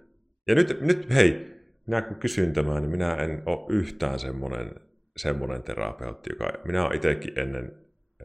Ja nyt, nyt hei, minä kun kysyn tämän, niin minä en ole yhtään semmoinen, semmoinen terapeutti, joka, minä olen itsekin ennen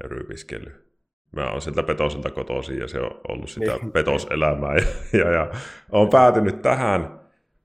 ryypiskellyt. Mä oon sieltä petoselta kotoisin ja se on ollut sitä Niin. petoselämää ja, ja, ja olen päätynyt tähän.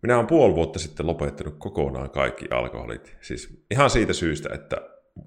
Minä olen puoli vuotta sitten lopettanut kokonaan kaikki alkoholit. Siis ihan siitä syystä, että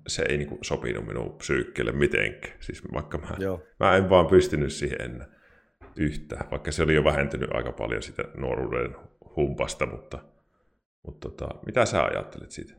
se ei niin sopinut minun psyykkeelle mitenkään. Siis vaikka mä, Joo. mä en vaan pystynyt siihen enää yhtään, vaikka se oli jo vähentynyt aika paljon sitä nuoruuden humpasta, mutta, mutta tota, mitä sä ajattelet siitä?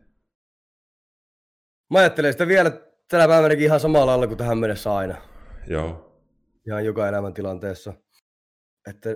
Mä ajattelen sitä vielä tänä päivänäkin ihan samalla lailla kuin tähän mennessä aina. Joo, Ihan joka elämäntilanteessa. Että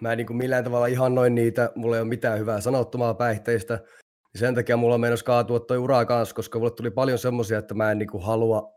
mä en niin kuin millään tavalla ihan noin niitä, mulla ei ole mitään hyvää sanottomaa päihteistä. Sen takia mulla meinasi kaatua toi ura kanssa, koska mulle tuli paljon semmoisia, että mä en niin kuin halua.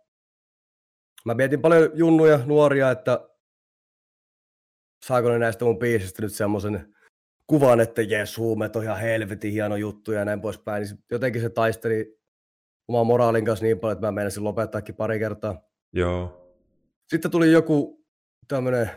Mä mietin paljon junnuja, nuoria, että saako ne näistä mun biisistä nyt semmoisen kuvan, että jes, huumeet on ihan helvetin hieno juttu ja näin poispäin. Niin jotenkin se taisteli oman moraalin kanssa niin paljon, että mä meinasin lopettaakin pari kertaa. joo, Sitten tuli joku tämmöinen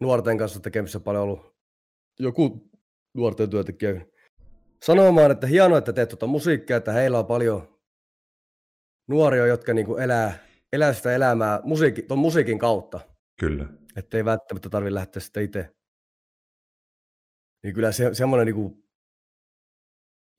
nuorten kanssa tekemissä paljon ollut joku nuorten työntekijä sanomaan, että hienoa, että teet tuota musiikkia, että heillä on paljon nuoria, jotka niinku elää, elää sitä elämää musiikki, ton musiikin kautta, kyllä. että ei välttämättä tarvitse lähteä sitä itse. Niin kyllä se, semmoinen niinku,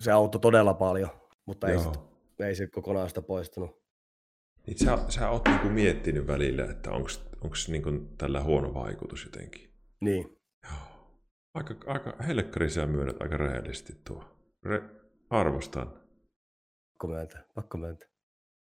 se auttoi todella paljon, mutta ei, sit, ei se kokonaan sitä poistunut. Niin sä, sä oot niinku miettinyt välillä, että onko niinku tällä huono vaikutus jotenkin. Niin, Joo. Aika, aika helkkari sä myönnät aika rehellisesti tuo. Re, arvostan. pakko myöntää, pakko myöntää.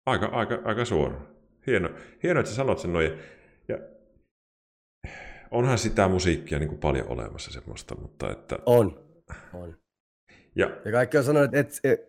Aika, aika, aika suora. Hieno, hieno, että sä sanot sen noin. Ja onhan sitä musiikkia niin kuin paljon olemassa semmoista, mutta että... On, on. Ja, Ja kaikki on sanonut, että, että,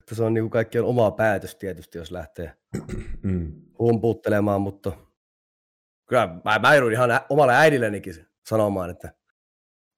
että se on niin kaikkien oma päätös tietysti, jos lähtee mm, humpuuttelemaan, mutta kyllä mä, mä joudun ihan omalle äidillenikin sanomaan, että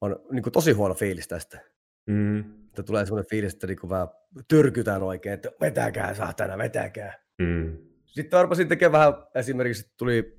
on niin kuin tosi huono fiilis tästä. mm, Että tulee semmoinen fiilis, että niin kuin vähän tyrkytään oikein, että vetäkää saatana, vetäkää. mm, Sitten arpasin tekemään vähän, esimerkiksi tuli,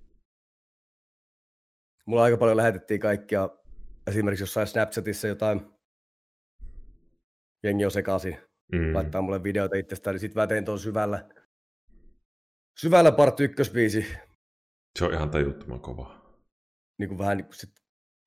mulla aika paljon lähetettiin kaikkia, esimerkiksi jossain Snapchatissa jotain, jengi on sekaisin, mm, laittaa mulle videoita itsestään, niin sitten mä tein tuon syvällä, syvällä part ykkösbiisi, se on ihan tajuttoman kova. Niin kuin vähän niin kuin sit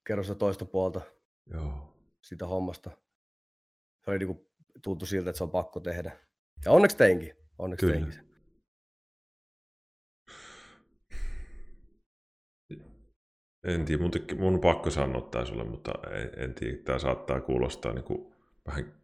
kerro sitä toista puolta Joo. siitä hommasta. Se oli niin kuin, tuntu siltä, että se on pakko tehdä. Ja onneksi teinkin. Onneksi Kyllä. teinkin. En tiedä, mun, teki, mun on pakko sanoa tämä sulle, mutta en, en tiedä, tämä saattaa kuulostaa niin kuin vähän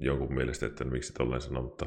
jonkun mielestä, että miksi tolleen sanoa, mutta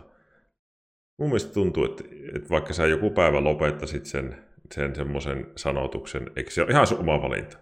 mun mielestä tuntuu, että, että vaikka sä joku päivä lopettaisit sen sen semmoisen sanotuksen, eikö se ole ihan sun oma valinta?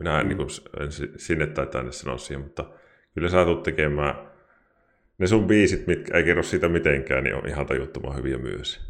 Minä en, mm. niin kuin, en sinne tai tänne sanoa siihen, mutta kyllä sä tulet tekemään ne sun biisit, mitkä ei kerro siitä mitenkään, niin on ihan tajuttoman hyviä myös.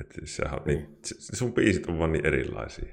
Että sehän, niin. Niin, sun biisit on vaan niin erilaisia.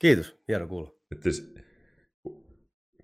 Kiitos, hieno kuulla. Että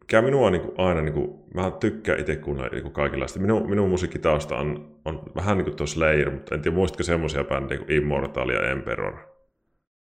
mikä minua niin kuin aina, niin kuin, mä tykkään itse kuunnella niin kaikenlaista. Minun, minun musiikkitausta on, on vähän niin kuin tuo Slayer, mutta en tiedä muistatko semmoisia bändejä kuin Immortal ja Emperor.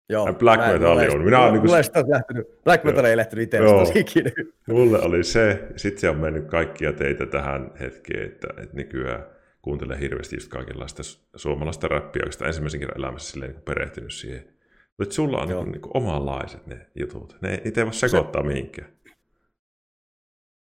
Joo, Black Metal on. Minä mulle, niin kuin... lähtenyt, Black Metal ei lähtenyt itse ikinä. Mulle oli se, sitten se on mennyt kaikkia teitä tähän hetkeen, että, että nykyään kuuntelen hirveästi just kaikenlaista suomalaista räppiä, oikeastaan ensimmäisen kerran elämässä silleen niin perehtynyt siihen. Mutta sulla on niin, niin kuin omanlaiset ne jutut. Ne, niitä ei voi sekoittaa se... mihinkään.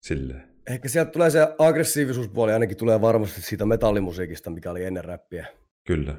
Silleen. Ehkä sieltä tulee se aggressiivisuuspuoli, ainakin tulee varmasti siitä metallimusiikista, mikä oli ennen räppiä. Kyllä.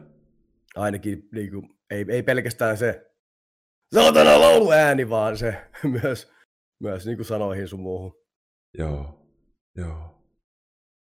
Ainakin niin kuin, ei, ei pelkästään se saatana ääni, vaan se myös, myös niin kuin sanoihin sun muuhun. Joo, joo.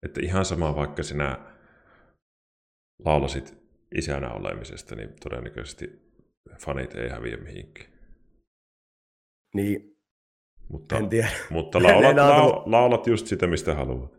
Että ihan sama vaikka sinä laulasit isänä olemisesta, niin todennäköisesti fanit ei häviä mihinkään. Niin, mutta, en tiedä. Mutta laulat, la, laulat just sitä, mistä haluat.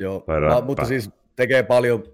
Joo, mutta siis tekee paljon,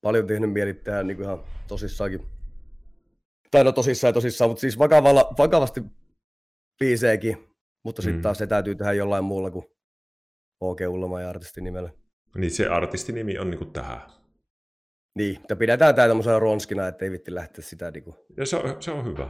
paljon tehnyt mieli tehdä niin ihan tosissaankin. Tai no tosissaan ja tosissaan, mutta siis vakavalla, vakavasti biiseekin, mutta sitten mm. taas se täytyy tehdä jollain muulla kuin OK Ullama ja artistin nimellä. Niin se artistinimi on niinku tähän. Niin, että pidetään tämä tämmöisenä ronskina, ettei vitti lähteä sitä niinku... Ja se on, se on hyvä.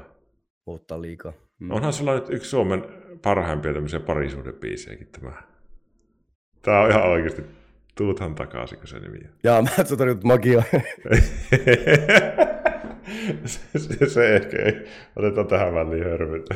Muuttaa liikaa. Mm. Onhan sulla nyt yksi Suomen parhaimpia tämmöisiä parisuhdebiisejäkin tämä. Tää on ihan oikeasti Tuuthan takaisin, kun se nimi on. Jaa, mä et nyt magia. se, se, se, ehkä ei. Otetaan tähän väliin hörvyt.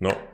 no,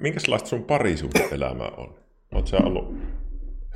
minkälaista sun parisuhde-elämä on? Oletko sä ollut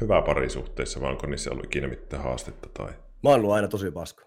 hyvä parisuhteessa vai onko niissä ollut ikinä mitään haastetta? Tai... Mä oon ollut aina tosi paska.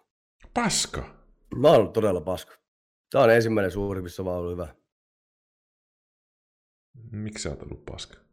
Paska? Mä oon ollut todella paska. Tämä on ensimmäinen suuri, missä mä oon ollut hyvä. Miksi sä oot ollut paska?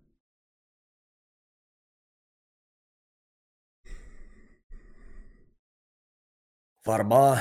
Varmaan.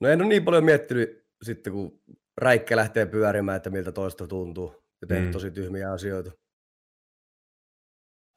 No en ole niin paljon miettinyt sitten, kun räikkä lähtee pyörimään, että miltä toista tuntuu. Ja tehnyt mm. tosi tyhmiä asioita.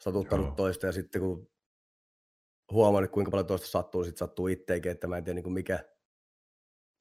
Satuttanut Joo. toista ja sitten kun huomannut, kuinka paljon toista sattuu, sitten sattuu itteikin, että mä en tiedä niin kuin mikä,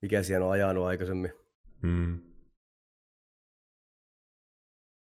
mikä siihen on ajanut aikaisemmin. Mm.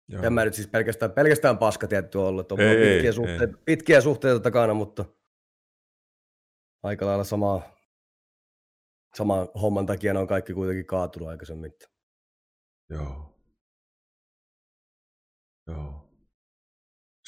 Joo. En mä nyt siis pelkästään, pelkästään paska tietty ollut, että on ei, pitkiä, ei, suhteita, ei. pitkiä suhteita takana, mutta aika lailla sama, sama homman takia ne on kaikki kuitenkin kaatunut aikaisemmin. Joo. Joo.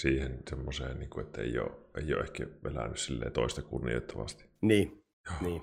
Siihen semmoiseen, niin kuin, että ei ole, ei ole ehkä elänyt silleen toista kunnioittavasti. Niin. Joo. niin.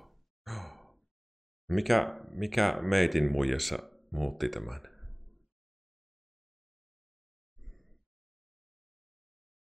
Joo. Mikä, mikä meitin muijassa muutti tämän?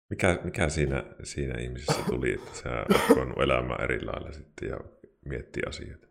Mikä, mikä siinä, siinä ihmisessä tuli, että sä oot voinut elämää eri lailla sitten ja miettiä asioita?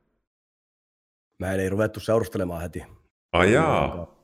Mä ei ruvettu seurustelemaan heti. Ai jaa.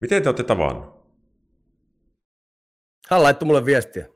Miten te olette tavannut? Hän laittoi mulle viestiä.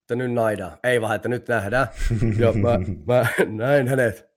Että nyt naidaan. Ei vaan, että nyt nähdään. ja mä, mä näin hänet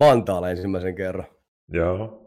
Vantaalla ensimmäisen kerran. Joo.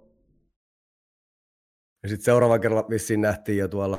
Ja sitten seuraava kerralla vissiin nähtiin jo tuolla.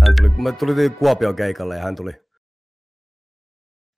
Hän tuli, kun me tuli Kuopion keikalle ja hän tuli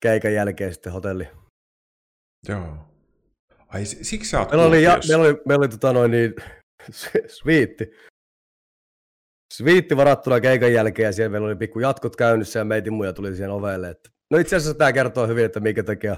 keikan jälkeen sitten hotelli. Joo. Ai siksi sä oot meillä oli, ja, meillä oli, meillä oli tota noin niin, sviitti. Sviitti varattuna keikan jälkeen ja siellä meillä oli pikku jatkot käynnissä ja meitä muja tuli siihen ovelle. Että... No itse asiassa tämä kertoo hyvin, että minkä takia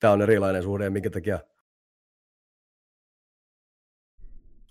tämä on erilainen suhde ja minkä takia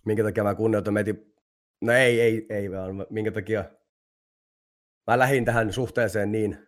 minkä takia mä kunnioitan meitä. No ei, ei, ei vaan, minkä takia mä lähdin tähän suhteeseen niin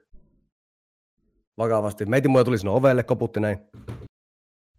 vakavasti. Meiti muja tuli sinne ovelle, koputti näin.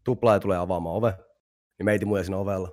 Tuplaaja tulee avaamaan ove. Niin meiti muja sinne ovella.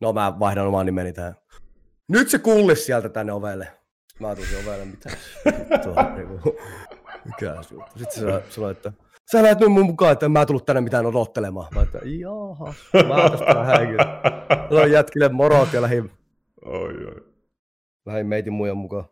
No mä vaihdan oman nimeni tähän. Nyt se kullis sieltä tänne ovelle. Mä tulin ovelle, mitä mikä. Sitten se sanoi, että sä lähdet nyt mun mukaan, että en mä tullut tänne mitään odottelemaan. Mä että jaha, mä tästä lähdenkin. Mä jätkille morot ja lähdin, Oi, oi. lähdin meitin muijan mukaan.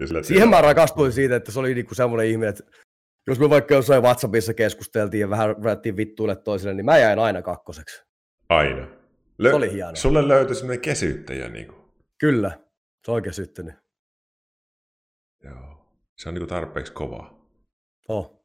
Ja sillä Siihen mä rakastuin siitä, että se oli niinku semmoinen ihminen, että jos me vaikka jossain WhatsAppissa keskusteltiin ja vähän ruvettiin vittuille toisille, niin mä jäin aina kakkoseksi. Aina. Se oli hienoa. Sulle löytyi semmoinen kesyttäjä. Niin kuin. Kyllä, se on oikein syttynyt. Joo. Se on niin kuin tarpeeksi kovaa. Oh,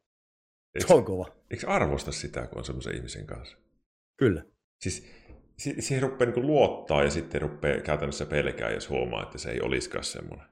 Eikö, se on kova. eikö arvosta sitä, kun on semmoisen ihmisen kanssa? Kyllä. Siis si- siihen rupeaa niin luottaa ja sitten rupeaa käytännössä pelkää, jos huomaa, että se ei olisikaan semmoinen.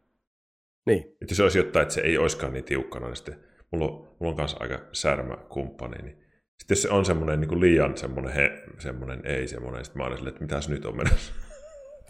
Niin, Että jos olisi jotain, että se ei olisikaan niin tiukkana, niin sitten mulla on, mulla on kanssa aika särmä kumppani, niin sitten jos se on semmoinen niin liian semmoinen, he, semmoinen ei semmoinen, sitten mä olen silleen, että mitäs nyt on menossa.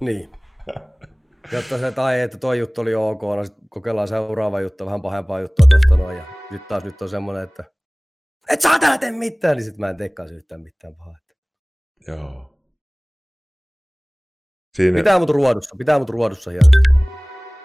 niin. Jotta se, tai että toi juttu oli ok, no sit kokeillaan seuraava juttu, vähän pahempaa juttua tosta noin, ja nyt taas nyt on semmoinen, että et saatana tee mitään, niin sit mä en teekään yhtään mitään pahaa. Joo. Siinä Pitää mut ruodussa, pitää mut ruodussa hienosti.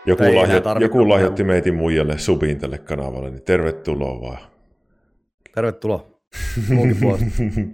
joku, lahjo, joku lahjoitti meitin muijalle subin tälle kanavalle, niin tervetuloa vaan Tervetuloa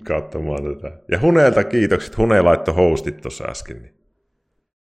katsomaan tätä. Ja Huneelta kiitokset. Hune laittoi hostit tuossa äsken. Niin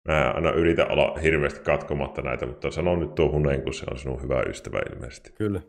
mä aina yritän olla hirveästi katkomatta näitä, mutta sanon nyt tuo Huneen, kun se on sinun hyvä ystävä ilmeisesti. Kyllä.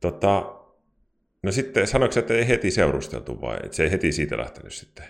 Tota, no sitten sanoiko että ei heti seurusteltu vai että se ei heti siitä lähtenyt sitten?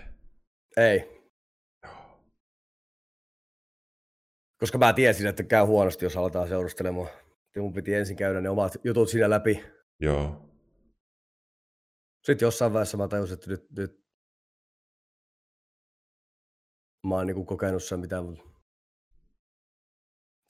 Ei. Koska mä tiesin, että käy huonosti, jos aletaan seurustelemaan. Ja mun piti ensin käydä ne omat jutut siinä läpi. Joo. Sitten jossain vaiheessa mä tajusin, että nyt, nyt mä oon niinku kokenut sen, mitä mun...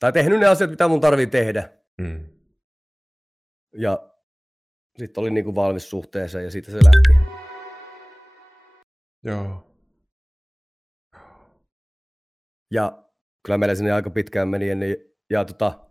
Tai tehnyt ne asiat, mitä mun tarvii tehdä. Mm. Ja sitten olin niinku valmis suhteeseen ja siitä se lähti. Joo. Ja kyllä meillä sinne aika pitkään meni. Niin, ja tota,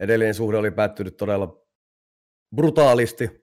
edellinen suhde oli päättynyt todella brutaalisti.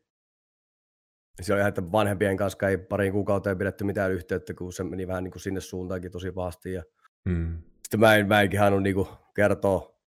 Se oli ihan, että vanhempien kanssa ei pariin kuukauteen pidetty mitään yhteyttä, kun se meni vähän niin kuin sinne suuntaankin tosi pahasti. Ja Mm. sitten mä en, mä en kehannut niin kertoa,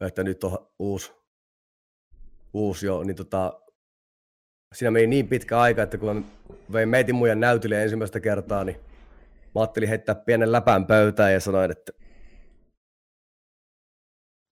että nyt on uusi, uusi jo, niin tota, siinä meni niin pitkä aika, että kun mä vein meitin muijan näytille ensimmäistä kertaa, niin mä ajattelin heittää pienen läpän pöytään ja sanoin, että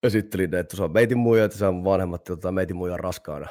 esittelin, että se on meitin muija, että se on vanhemmat, tota, meitin muija raskaana.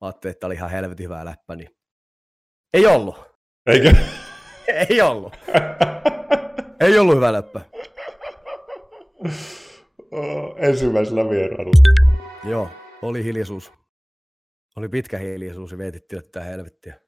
Mä ajattelin, että oli ihan helvetin hyvä läppä, niin ei ollut. Eikö? Ei ollut. Ei ollut hyvä läppä. ensimmäisellä vierailulla. Joo, oli hiljaisuus. Oli pitkä hiljaisuus ja mietittiin, että tää helvettiä.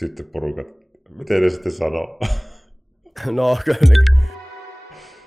Sitten porukat. Miten ne sitten sanoo? No, kyllä.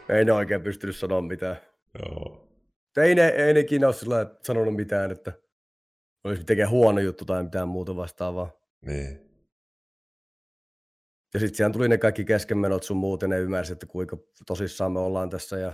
Ei ne oikein pystynyt sanoa mitään. Joo. Ei ne, ei ne ikinä ole sillä sanonut mitään, että olisi tekee huono juttu tai mitään muuta vastaavaa. Niin. Ja sitten siihen tuli ne kaikki keskenmenot sun muut, ja ne ymmärsi, että kuinka tosissaan me ollaan tässä ja.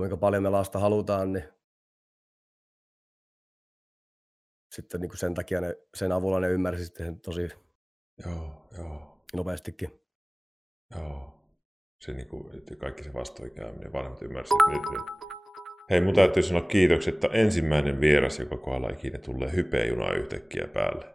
Kuinka paljon me lasta halutaan, niin sitten niin kuin sen takia ne, sen avulla ne ymmärsi sitten sen tosi Joo, joo, nopeastikin. joo. Se niinku, että kaikki se vastoinkäyminen, vanhemmat ymmärsivät, nyt, nyt. Hei, mun täytyy sanoa kiitokset, että ensimmäinen vieras, joka kohdalla ikinä tulee hypejuna yhtäkkiä päälle.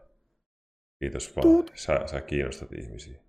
Kiitos vaan. Tuut. Sä, sä kiinnostat ihmisiä.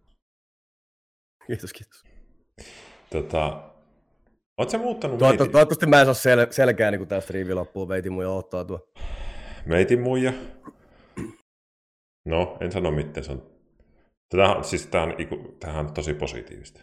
Kiitos, kiitos. Tota, oot sä muuttanut Toivottavasti, meitin, toivottavasti mä en saa sel- selkää, niin kun tästä riivi loppuu, veitin mun jo ottautua. meitin muija? No, en sano mitään. Se on, tämähän, siis tämähän, tämähän on tosi positiivista.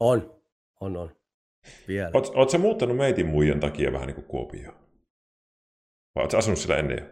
On, on, on. Vielä. Oot, oot sä muuttanut meitin muijan takia vähän niin kuin Kuopioon? Vai oot sä asunut siellä ennen jo?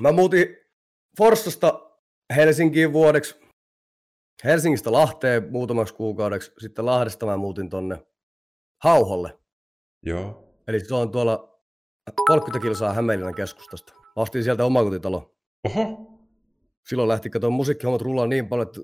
Mä muutin Forssasta Helsinkiin vuodeksi, Helsingistä Lahteen muutamaksi kuukaudeksi, sitten Lahdesta mä muutin tonne Hauholle. Joo. Eli se on tuolla 30 kilsaa Hämeenlinnan keskustasta. Mä ostin sieltä omakotitalo. Oho. Silloin lähti kato musiikkihommat rullaan niin paljon, että...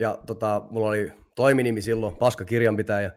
Ja tota, mulla oli toiminimi silloin, paska kirjanpitäjä.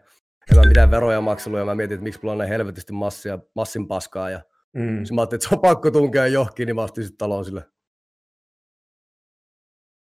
En mä mitään veroja maksellut ja mä mietin, että miksi mulla on näin helvetisti massia, massin paskaa. Ja Mm. Mä ajattelin, että se on pakko tunkea johonkin, niin mä ostin sitten talon sille.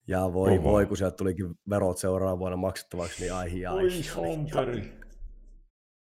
Ja voi Oho. voi, kun sieltä tulikin verot seuraavana vuonna maksettavaksi, niin ai ai, ai, Oi.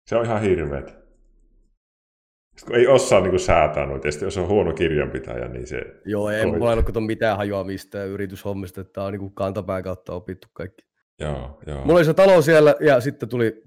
Se on ihan hirveet. Sitten kun ei osaa niin kuin säätää noita, ja sitten jos on huono kirjanpitäjä, niin se... Joo, ei mulla ole kato mitään hajua mistään yrityshommista, että tää on niinku kantapään kautta opittu kaikki. Joo, joo. Mulla oli se talo siellä ja sitten tuli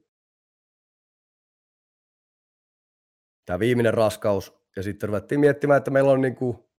tämä viimeinen raskaus ja sitten ruvettiin miettimään, että meillä on niinku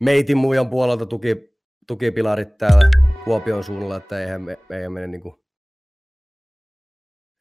meitin muijan puolelta tuki, tukipilarit täällä Kuopion suunnalla, että eihän me, eihän mene niinku,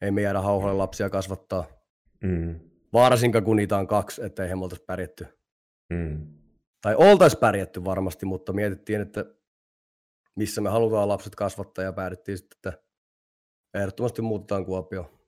ei me jäädä hauhoille lapsia kasvattaa. Mm, Varsinkaan kun niitä on kaksi, että eihän me oltaisi pärjätty. mm. Tai oltaisiin pärjätty varmasti, mutta mietittiin, että missä me halutaan lapset kasvattaa ja päädyttiin sitten, että ehdottomasti muutetaan Kuopioon.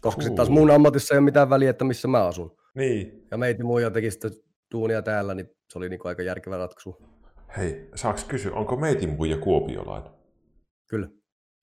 Koska sitten taas mun ammatissa ei ole mitään väliä, että missä mä asun. Niin. Ja meitä muija teki sitten duunia täällä, niin se oli niinku aika järkevä ratkaisu. Hei, saaks kysyä, onko meitin muija kuopiolainen? Kyllä.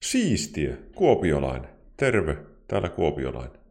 Siistiä, kuopiolainen. Terve, täällä kuopiolainen.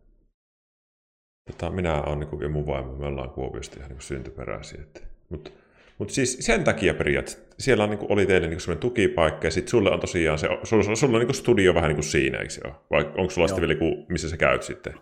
Tota, minä olen niin ja mun vaimo, me ollaan Kuopiosta ihan niin syntyperäisiä. Mutta mut siis sen takia periaatteessa, siellä on, niin kuin, oli teille niin sellainen tukipaikka, ja sitten sulle on tosiaan se, sulla, sulla on niin studio vähän niin kuin siinä, eikö se ole? Vai onko sulla sitten vielä, missä sä käyt sitten?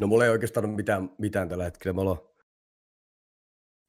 No mulla ei oikeastaan ole mitään, mitään tällä hetkellä. Me ollaan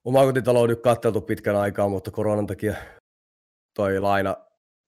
omakotitalo on nyt katteltu pitkän aikaa, mutta koronan takia toi laina,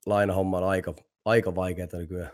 lainahomma on aika, aika vaikeaa nykyään.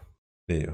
Niin jo,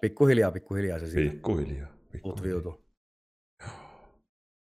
Pikkuhiljaa, pikkuhiljaa se siitä pikkuhiljaa. pikkuhiljaa. utviutuu.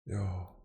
Joo.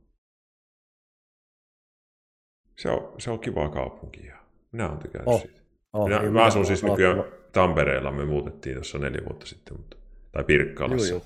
Se on, se on kiva kaupunki ja minä olen tykännyt Oh, siitä. Oh, Minä, ei mä asun siis nykyään Tampereella, me muutettiin tuossa neljä vuotta sitten, mutta, tai Pirkkalassa. Joo,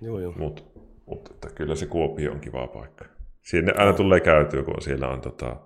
joo. Joo, joo. Mutta mut, että kyllä se Kuopio on kiva paikka. Sinne aina tulee käytyä, kun siellä on, tota,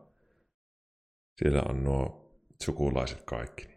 siellä on nuo sukulaiset kaikki.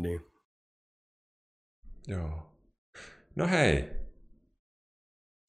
niin-. Joo. No hei.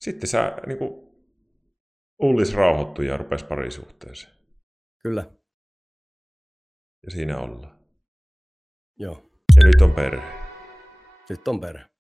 Sitten sä niin kuin, Ullis rauhoittui ja rupesi parisuhteeseen. Kyllä. Ja siinä ollaan. Joo. Ja nyt on perhe. Sitten on perhe.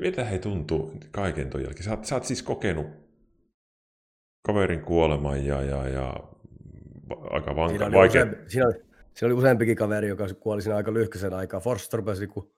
Miltä hei tuntuu kaiken ton jälkeen? Sä, oot- sä oot siis kokenut kaverin kuoleman ja, ja, ja aika Siinä vanka, oli, vaikea. useampi, siinä, oli, siinä oli useampikin kaveri, joka kuoli siinä aika lyhkäisen aikaa. Forster rupesi niinku,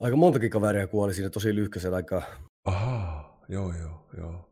aika montakin kaveria kuoli siinä tosi lyhkäisen aikaa. Ahaa, joo, joo, joo.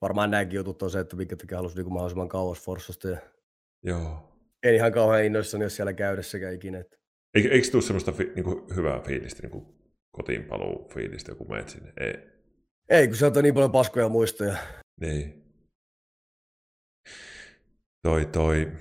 Varmaan nämäkin jutut on se, että minkä takia halusi niinku mahdollisimman kauas Forssasta. Ja joo. en ihan kauhean innoissani, jos siellä käydessäkään ikinä. Että Eikö, eikö tule semmoista fi, niin kuin hyvää fiilistä, niin kuin kotiinpaluu fiilistä, kun menet sinne? Ei. ei, kun sieltä on niin paljon paskoja muistoja. Niin. Toi, toi.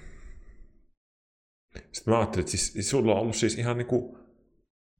Sitten mä ajattelin, että siis, siis sulla on ollut siis ihan niinku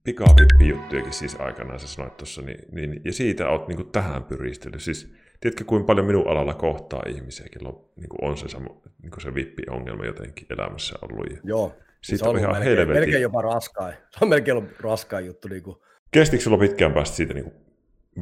pikavippijuttujakin siis aikanaan, sä sanoit tuossa, niin, niin, ja siitä oot niinku tähän pyristellyt. Siis, tiedätkö, kuinka paljon minun alalla kohtaa ihmisiä, kello on, niinku on se, samo, niinku se vippiongelma jotenkin elämässä ollut. Ja Joo. Siitä se on ihan melkein, helvetin. melkein jopa raskain. Se on melkein ollut raskain juttu, niin kuin Kestikö sulla pitkään päästä siitä niinku,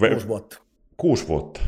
ve, kuusi vuotta. kuusi vuotta?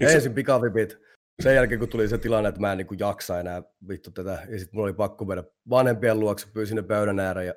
Eikö ensin pikavipit. Sen jälkeen, kun tuli se tilanne, että mä en niin kuin jaksa enää vittu tätä. Ja sitten mulla oli pakko mennä vanhempien luokse, pyysin ne pöydän ääreen ja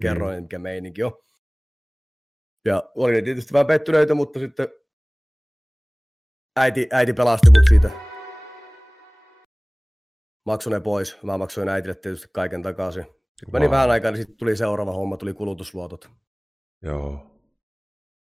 kerroin, mikä meininki on. Ja oli ne tietysti vähän pettyneitä, mutta sitten äiti, äiti pelasti mut siitä. Maksoi ne pois. Mä maksoin äitille tietysti kaiken takaisin. Sitten meni vähän aikaa, niin sitten tuli seuraava homma, tuli kulutusluotot. Joo.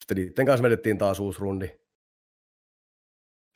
Sitten niiden kanssa vedettiin taas uusi rundi.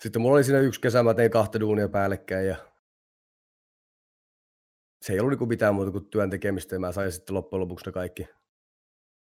Sitten mulla oli siinä yksi kesä, mä tein kahta duunia päällekkäin ja se ei ollut niinku mitään muuta kuin työn tekemistä ja mä sain sitten loppujen lopuksi ne kaikki,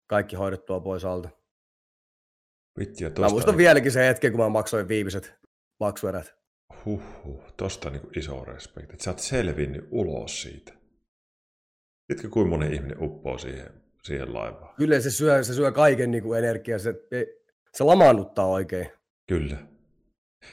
kaikki hoidettua pois alta. Vitsi, ja Mä muistan niin, vieläkin sen hetken, kun mä maksoin viimeiset maksuerät. Huhhuh, tosta niin iso respekti, että sä oot selvinnyt ulos siitä. Tiedätkö, kuinka moni ihminen uppoo siihen, siihen laivaan? Kyllä se syö, se syö kaiken niinku energiaa, se, se lamaannuttaa oikein. Kyllä.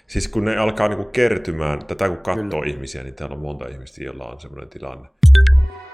Siis kun ne alkaa niinku kertymään, tätä kun katsoo Kyllä. ihmisiä, niin täällä on monta ihmistä, joilla on semmoinen tilanne.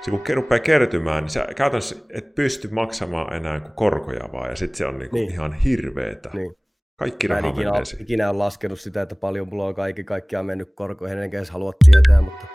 Se kun rupeaa kertymään, niin sä käytännössä et pysty maksamaan enää kuin korkoja vaan, ja sitten se on niinku Niin. ihan hirveetä. Niin. Kaikki Mä en raha ikinä, menee ikinä ole laskenut sitä, että paljon mulla on kaikki, kaikkiaan mennyt korkoihin, enkä edes halua tietää, mutta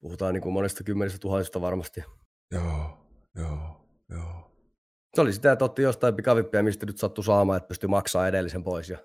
puhutaan niin kuin monesta kymmenistä tuhansista varmasti. Joo, joo, joo. Se oli sitä, että otti jostain pikavippiä, mistä nyt sattui saamaan, että pystyi maksaa edellisen pois. Ja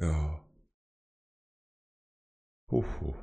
Joo. Huhhuh.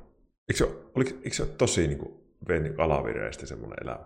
Eikö se, oliko, eikö se ole tosi niin kuin, niin alavireistä semmoinen elämä?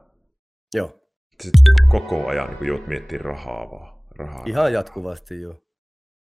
Joo. Sitten koko ajan niin joudut miettimään rahaa vaan. Rahaa. Ihan jatkuvasti, joo.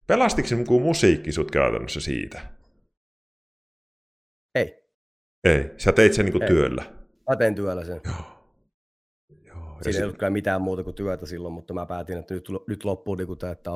Pelastiko se musiikki sut käytännössä siitä? Ei. Ei, sä teit sen niin työllä. Mä tein työllä sen. Joo. Joo. Siinä ei ollut kyllä mitään muuta kuin työtä silloin, mutta mä päätin, että nyt, nyt loppuu niin kuin tämä, että,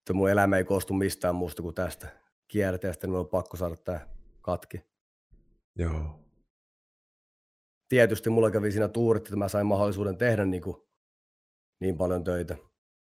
että mun elämä ei koostu mistään muusta kuin tästä kierteestä, niin on pakko saada tämä katki. Joo. Tietysti mulla kävi siinä tuurit, että mä sain mahdollisuuden tehdä niin, kuin, niin paljon töitä.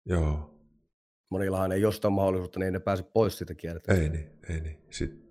Joo. Monillahan ei jostain mahdollisuutta, niin ei ne pääse pois siitä kierteestä. Ei niin, ei niin. Sitten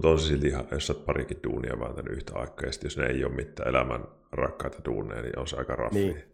mutta on se silti ihan, jos sä parikin duunia vääntänyt yhtä aikaa, ja jos ne ei ole mitään elämän rakkaita duuneja, niin on se aika raffi. Niin.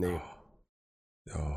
niin. Joo.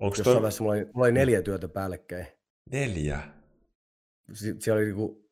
Onko Jossain toi... vaiheessa mulla oli, mulla oli neljä työtä päällekkäin. Neljä? Sie- siellä oli niinku,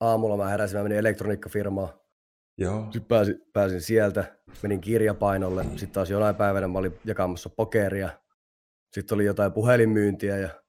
aamulla mä heräsin, mä menin elektroniikkafirmaan. Joo. Sitten pääsin, pääsin sieltä, menin kirjapainolle. Sitten taas jonain päivänä mä olin jakamassa pokeria. Sitten oli jotain puhelinmyyntiä ja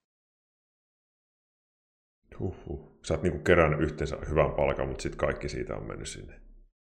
Huhhuh. Sä oot niinku kerännyt yhteensä hyvän palkan, mutta sitten kaikki siitä on mennyt sinne.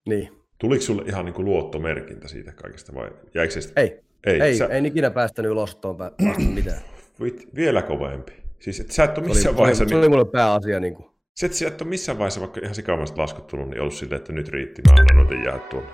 Niin. Tuliko sulle ihan niinku luottomerkintä siitä kaikesta vai jäikö se Ei. Ei, ei, sä... ei ikinä päästänyt ulostoon päästä mitään. Vit, vielä kovempi. Siis et sä et ole missään se oli, vaiheessa... Se oli, niin... mulle pääasia. Niin kuin. Se, et sä et ole missään vaiheessa, vaikka ihan sikamaista laskut tullut, niin ollut silleen, että nyt riitti, mä annan noita jää tuonne.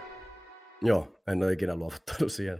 Joo, en ole ikinä luovuttanut siihen.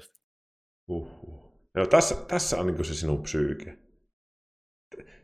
Uhuh. Joo, tässä, tässä on niin se sinun psyyke.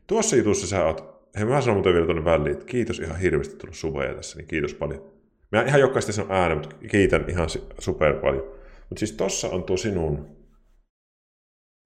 Tuossa jutussa sä oot Hei, mä sanon muuten vielä tuonne väliin, että kiitos ihan hirveästi tullut suveja tässä, niin kiitos paljon. Mä ihan jokaista sanon äänen, mutta kiitän ihan super paljon. Mutta siis tossa on tuo sinun,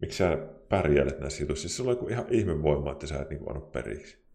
miksi sä pärjäilet näissä jutuissa. Siis sulla on ihan ihme voima, että sä et niinku anna periksi.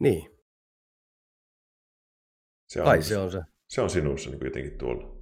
Niin. Se on, Kai se on se. Se on sinussa niin jotenkin tuolla.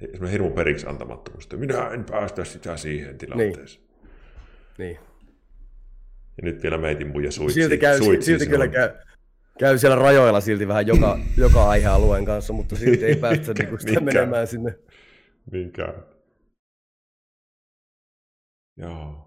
Semmoinen hirmu periksi antamattomuus. Minä en päästä sitä siihen tilanteeseen. Niin. niin. Ja nyt vielä meitin muija suitsi. Silti, käy, suitsi silti kyllä käy, käy siellä rajoilla silti vähän joka, joka aihealueen kanssa, mutta silti ei päästä niinku sitä menemään sinne. Niinkään. Joo.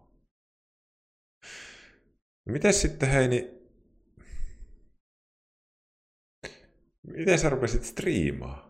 Miten sitten hei, niin... Miten sä rupesit striimaa?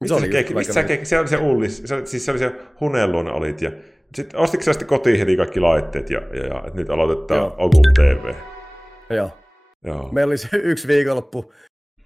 Mistä se, oli mistä sä kek... se oli se Ullis, se, siis se oli se Hunelluona olit ja sitten ostitko sä sitten kotiin heti kaikki laitteet ja, ja, ja nyt aloitetaan Ogun TV? Joo. Joo. Meillä oli se yksi viikonloppu.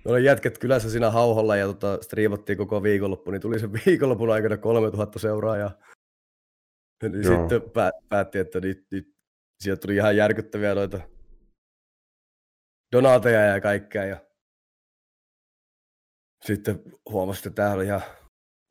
Me oli jätket kylässä siinä hauholla ja tota, striimattiin koko viikonloppu, niin tuli se viikonlopun aikana 3000 seuraajaa. Niin Joo. sitten pää- päätti, että nyt, nyt, sieltä tuli ihan järkyttäviä noita donateja ja kaikkea. Ja sitten huomasin, että tämä oli ihan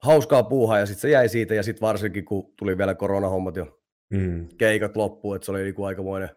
hauskaa puuhaa ja sitten se jäi siitä ja sitten varsinkin kun tuli vielä koronahommat jo mm. keikat loppuun, että se oli niinku aikamoinen,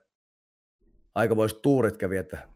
aikamoiset tuurit kävi, että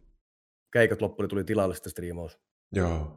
keikat loppuun niin tuli tilalle sitten striimaus. Joo.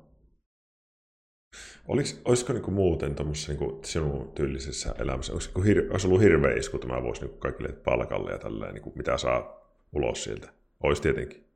Olis, olisiko niinku muuten tuommoisessa niinku sinun tyylisessä elämässä, olisiko hir, olisi ollut hirveä isku, että mä voisin niinku kaikille palkalle ja tälleen, niinku, mitä saa ulos sieltä? Olisi tietenkin.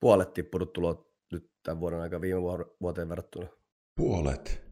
Puolet tippunut tulot nyt tämän vuoden aikana viime vuoteen verrattuna. Puolet?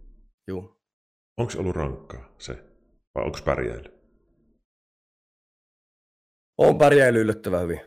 Joo. Onko ollut rankkaa se? Vai onko pärjäily? On pärjäily yllättävän hyvin.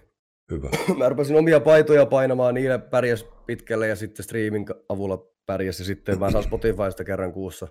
Hyvä. Mä rupesin omia paitoja painamaan, niillä pärjäs pitkälle ja sitten streamin avulla pärjäs ja sitten mä saan Spotifysta kerran kuussa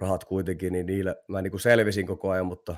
rahat kuitenkin, niin niillä mä niin kuin selvisin koko ajan, mutta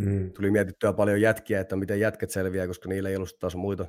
mm. tuli mietittyä paljon jätkiä, että miten jätket selviää, koska niillä ei ollut taas muita,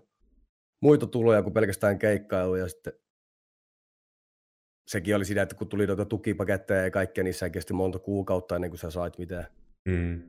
muita tuloja kuin pelkästään keikkailu ja sitten sekin oli sitä, että kun tuli noita tukipaketteja ja kaikkea, niin se kesti monta kuukautta ennen kuin sä sait mitään. Mm.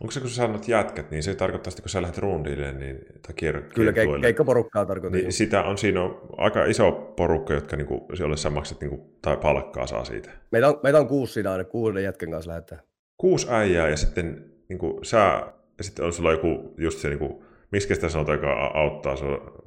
Onko se, kun sä sanot jätkät, niin se tarkoittaa, että kun sä lähdet rundille, niin, tai kier- Kyllä, keik- keikkaporukkaa tarkoittaa. Niin sitä on, siinä on aika iso porukka, jotka niin kuin, jolle sä maksat niin kuin, tai palkkaa saa siitä. Meitä on, meitä on kuusi siinä aina, kuuden jätken kanssa lähdetään. Kuusi äijää ja sitten niin kuin, sä, ja sitten on sulla joku just se niin kuin, Miksi sitä sanotaan, joka auttaa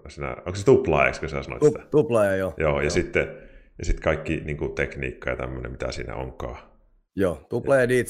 sinä, onko se tuplaajaksi, kun sä sanoit sitä? Tuplaaja, joo. Joo, ja joo. sitten ja sitten kaikki niin kuin, tekniikka ja tämmöinen, mitä siinä onkaan. Joo, tuplaaja DJ,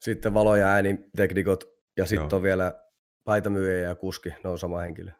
sitten valo- ja ääniteknikot, ja sitten on vielä paitamyyjä ja kuski, ne on sama henkilö.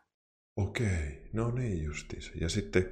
Okei, no niin justiinsa. Ja sitten,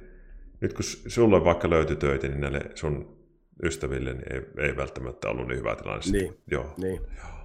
nyt kun sulle vaikka löytyi töitä, niin näille sun ystäville niin ei, ei välttämättä ollut niin hyvä tilanne. Niin, Joo. niin. Joo.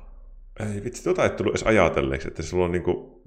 Ei vitsi, tuota ei tullut edes ajatelleeksi, että sulla on niinku...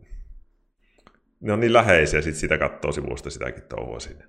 Ne on niin läheisiä, sit sitä katsoo sivusta sitäkin touhua sinne.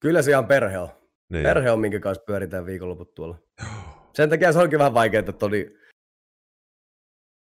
Kyllä se ihan perhe on. Niin. Perhe on, minkä kanssa pyöritään viikonloput tuolla. Sen takia se onkin vähän vaikeaa, että oli...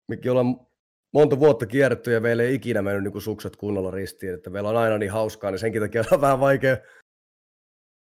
Mekin ollaan monta vuotta kierretty ja meillä ei ikinä mennyt niin sukset kunnolla ristiin, että meillä on aina niin hauskaa, niin senkin takia on vähän vaikea,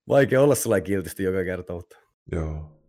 vaikea olla sellainen kiltisti joka kerta. Mutta... Joo.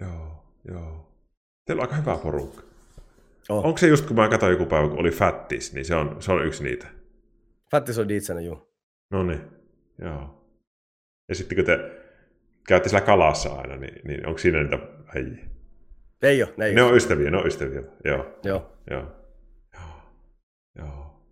Joo, joo. Teillä on aika hyvä porukka. Oh. Onko se just kun mä katsoin joku päivä, kun oli Fattis, niin se on, se on yksi niitä? Fattis on Diitsänä, juu. No niin, joo. Ja sitten kun te käytte siellä kalassa aina, niin, niin onko siinä niitä äijiä? Ei ole, ne ei Ne ole. on ystäviä, ne on ystäviä. Joo, Joo. joo. Joo. joo.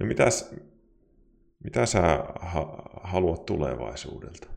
No mitäs, mitä sä ha- haluat tulevaisuudelta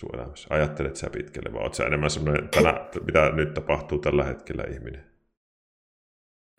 sun elämässä? Ajattelet sä pitkälle vai oot sä enemmän semmoinen, tänä, mitä nyt tapahtuu tällä hetkellä ihminen?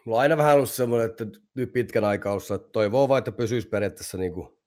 Mulla on aina vähän ollut semmoinen, että nyt pitkän aikaa ollut, että toivoo vaan, että pysyisi periaatteessa niin kuin,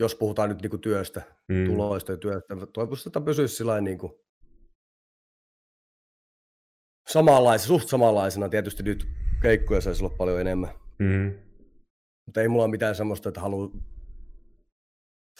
jos puhutaan nyt niin kuin työstä, Mm. tuloista ja työstä, toivoisi, että pysyisi sillä niin kuin samanlaisena, suht samanlaisena. Tietysti nyt keikkoja saisi olla paljon enemmän. Mm. Mutta ei mulla ole mitään semmoista, että haluaa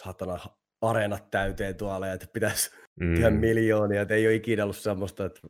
saatana areenat täyteen tuolla ja että pitäisi Mm. tehdä miljoonia. Että ei ole ikinä ollut semmoista, että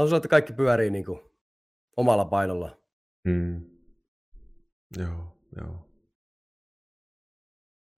mä uskon, että kaikki pyörii niin kuin omalla painolla. Mm. Joo, joo.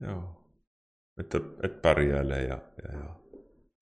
Joo. Että et pärjäilee ja, ja, ja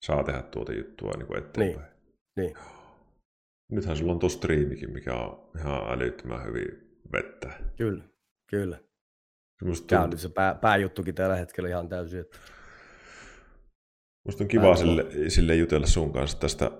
saa tehdä tuota juttua niin kuin eteenpäin. Niin. Nythän sulla on tuo striimikin, mikä on ihan älyttömän hyvin vettä. Kyllä, kyllä. Musta Tämä on nyt se pää, pääjuttukin tällä hetkellä ihan täysin. Että... musta on kiva sille, sille jutella sun kanssa tästä.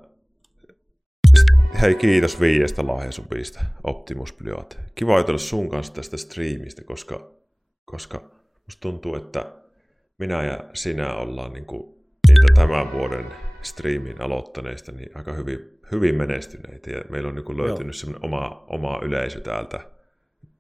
Hei, kiitos viiestä lahjasupista, Optimus Blyat. Kiva jutella sun kanssa tästä striimistä, koska, koska musta tuntuu, että minä ja sinä ollaan niinku niitä tämän vuoden striimin aloittaneista niin aika hyvin, hyvin menestyneitä. Ja meillä on niinku löytynyt semmoinen oma, oma yleisö täältä.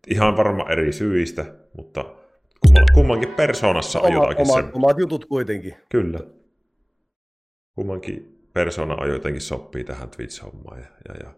Ihan varmaan eri syistä, mutta kummankin persoonassa on Oma, jotakin oma, se. omat jutut kuitenkin. Kyllä. Kummankin persona on jotenkin sopii tähän Twitch-hommaan. Ja, ja, ja.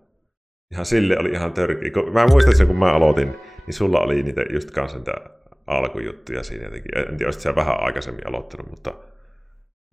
Ihan sille oli ihan törkeä. Kun Mä muistan sen, kun mä aloitin, niin sulla oli niitä just kanssa niitä alkujuttuja siinä jotenkin. En tiedä, olisit vähän aikaisemmin aloittanut, mutta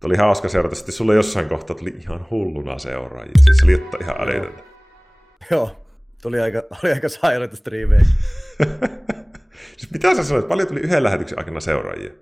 oli hauska seurata. Sitten sulla jossain kohtaa tuli ihan hulluna seuraajia. Siis se oli ihan älytöntä. Joo, tuli aika, oli aika sairaita striimejä. siis mitä sä sanoit? Paljon tuli yhden lähetyksen aikana seuraajia?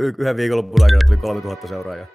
Y- Yhden viikonloppuun aikana tuli 3000 seuraajaa.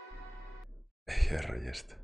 Ei herra jestä.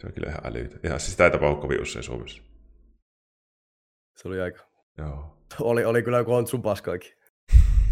Se on kyllä ihan älytön. Ihan, siis tapahdu kovin usein Suomessa. Se oli aika... Joo, Oli, oli kyllä kontsun paskaakin.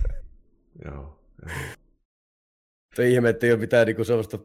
joo. Se ihme, että ei ole mitään niin sellaista...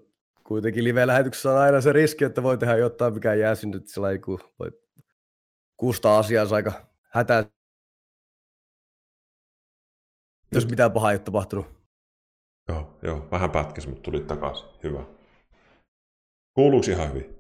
Kuitenkin live-lähetyksessä on aina se riski, että voi tehdä jotain, mikä jää sinne, että sillä kun voi kustaa asiansa aika hätää. Jos mitään pahaa ei ole tapahtunut. Joo, joo, vähän pätkäs, mutta tuli takaisin. Hyvä. Kuuluuko ihan hyvin?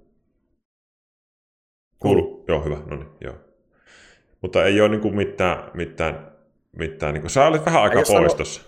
Kuuluu. Joo, hyvä. No niin, joo. Mutta ei ole niinku mitään, mitään, mitään niinku... Sä olet vähän aikaa pois tossa.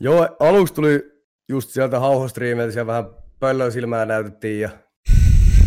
Joo, aluksi tuli just sieltä hauhostriimeiltä, siellä vähän pöllön silmää näytettiin ja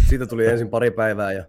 siitä tuli ensin pari päivää ja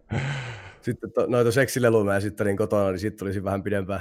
sitten to, noita seksileluja mä esittelin kotona, niin siitä tuli vähän pidempään.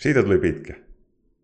Siitä tuli pitkä.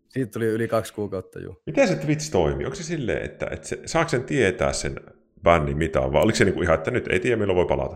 Siitä tuli yli kaksi kuukautta, juu. Miten se Twitch toimii? Onko se silleen, että, että se, saako sen tietää sen bändin mitä on, vai oliko se niinku ihan, että nyt ei tiedä milloin voi palata?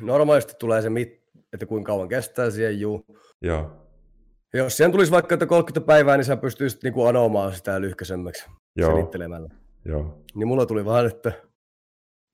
Normaalisti tulee se, mit, että kuinka kauan kestää siihen, juu. Joo, Jos siihen tulisi vaikka että 30 päivää, niin sä pystyisit niinku anomaan sitä lyhkäisemmäksi joo, selittelemällä. joo. Niin mulla tuli vaan, että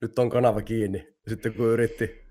nyt on kanava kiinni. Sitten kun yritti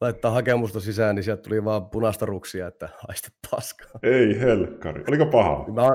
laittaa hakemusta sisään, niin sieltä tuli vaan punaista ruksia, että haista paskaa. Ei helkkari. Oliko paha? Mä,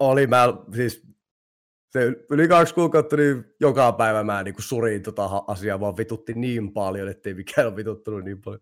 oli, mä siis se yli kaksi kuukautta, niin joka päivä mä niin surin tota asiaa, vaan vitutti niin paljon, ettei mikään ole vituttunut niin paljon.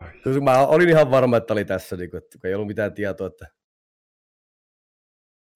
Ai. Koska mä olin ihan varma, että oli tässä, niin kuin, että kun ei ollut mitään tietoa, että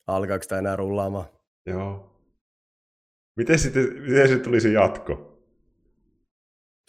alkaako sitä enää rullaamaan. Joo. Miten sitten, miten sitten tuli se jatko?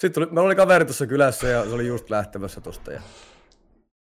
Sitten tuli, meillä oli kaveri tuossa kylässä ja se oli just lähtemässä tosta. Ja...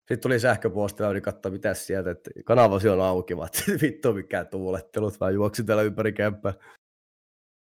Sitten tuli sähköposti ja yritin katsoa, mitä sieltä, että kanavasi on auki, vaan vittu mikään tuulettelut, mä juoksin täällä ympäri kämppää.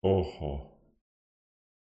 Oho.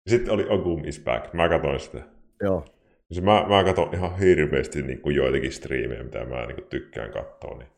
Sitten oli Ogum is back. Mä katsoin sitä. Joo. Siis mä, mä katson ihan hirveästi niin kuin joitakin striimejä, mitä mä niin kuin tykkään katsoa. Niin,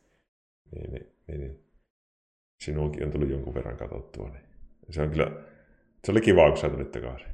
niin, niin, niin, niin. Sinullekin on tullut jonkun verran katsottua. Niin. Se on kyllä, se oli kiva, kun sä tulit takaisin.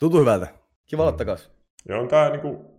Tuntuu hyvältä. Kiva olla Mm. takaisin. Ja on tää niinku...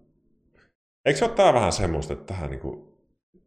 Eikö se ole tää vähän semmoista, että tähän niinku...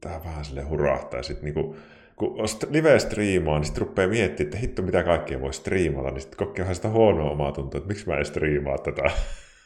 Tähän vähän sille hurahtaa ja sit niinku... Kun on st- live-striimaa, niin sitten rupeaa miettimään, että hitto mitä kaikkea voi striimata, niin sitten kokee vähän sitä huonoa omaa tuntua, että miksi mä en striimaa tätä.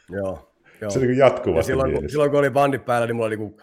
Joo. Joo. Se on niin Ja jatkuvasti silloin, kun, silloin kun oli bandit päällä, niin mulla oli niinku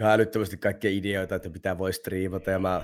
ihan älyttömästi kaikkia ideoita, että mitä voi striimata. Ja mä...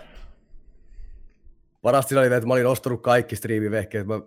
Parasta oli, että mä olin ostanut kaikki striimivehkeet. Mä...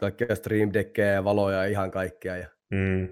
Kaikkea stream deckejä ja valoja ja ihan kaikkea. Ja... Mm.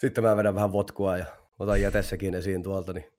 Sitten mä vedän vähän votkua ja otan jätessäkin esiin tuolta. Niin...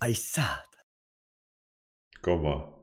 Ai saata. Kova.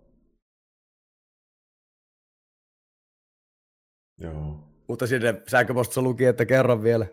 Joo. Mutta sinne sähköpostissa luki, että kerran vielä.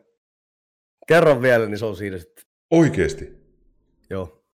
Kerran vielä, niin se on siinä sitten. Oikeesti. Joo.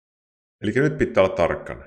Eli nyt pitää olla tarkkana.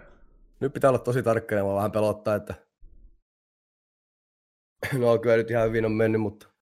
Nyt pitää olla tosi tarkkana, mä vähän pelottaa, että no kyllä nyt ihan hyvin on mennyt, mutta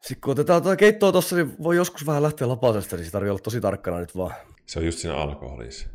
sitten kun otetaan tuota keittoa tuossa, niin voi joskus vähän lähteä lapasesta, niin se tarvii olla tosi tarkkana nyt vaan. Se on just siinä alkoholissa.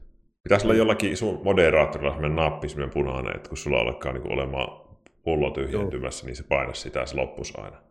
Pitäisi olla jollakin sun moderaattorilla semmoinen nappi, semmoinen punainen, että kun sulla alkaa niin olemaan pullo tyhjentymässä, niin se paina sitä ja se loppus aina.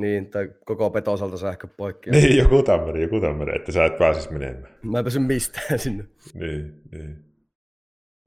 Niin, tai koko petosalta sähkö poikki. Niin, joku tämmöinen, joku tämmöinen, että sä et pääsisi menemään. Mä en päässyt mistään sinne. Niin, niin.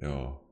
Joo.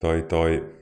Toi, toi.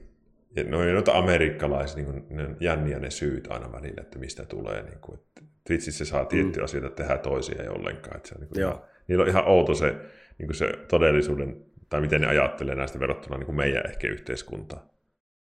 Ja noin noita amerikkalaisia, niin ne on jänniä ne syyt aina välillä, että mistä tulee. Niin kuin, että Twitchissä saa tiettyjä mm. asioita tehdä toisia ei ollenkaan. Että se on niin kuin ihan, niillä on ihan outo se, niin kuin se todellisuuden, tai miten ne ajattelee näistä verrattuna niin kuin meidän ehkä yhteiskuntaa.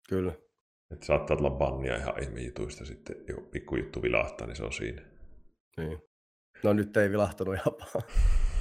Kyllä. Että saattaa olla bannia ihan ihmejutuista sitten, joku pikkujuttu vilahtaa, niin se on siinä. Niin. No nyt ei vilahtanut ihan vaan.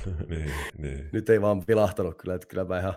niin, niin, Nyt ei vaan vilahtanut kyllä, että kyllä mä ihan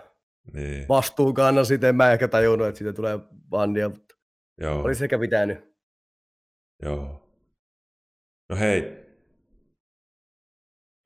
niin. vastuun kannan siitä, en mä ehkä tajunnut, että siitä tulee bandia, mutta Joo. oli sekä pitänyt. Joo. No hei.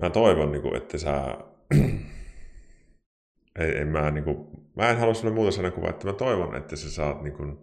Mä toivon, niin kuin, että sä... ei, ei mä, niin kuin... mä en halua sanoa muuta sanoa kuin, että mä toivon, että sä saat niin kuin...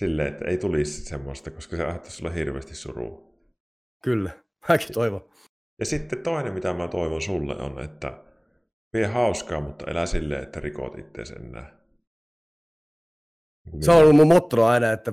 silleen, että ei tulisi semmoista, koska se aiheuttaisi sulle hirveästi surua. Kyllä, mäkin toivon. Ja sitten toinen, mitä mä toivon sulle, on, että vie hauskaa, mutta elä silleen, että rikot itseäsi enää. Niin Se on ollut mun motto aina, että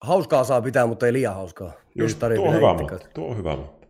hauskaa saa pitää, mutta ei liian hauskaa. Just, tuo on hyvä itse motto. Tuo on hyvä motto.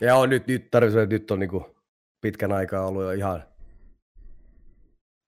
Ja on, nyt, nyt tarvitsee, nyt on niinku pitkän aikaa ollut jo ihan,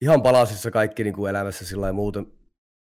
ihan palasissa kaikki niinku elämässä sillä muuten.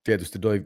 Tietysti noi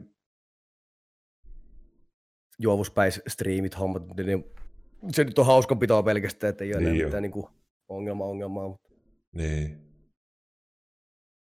juovuspäis striimit, hommat, niin se nyt on hauskanpitoa pelkästään, että ei ole Niin mitään niinku ongelma ongelmaa. Niin.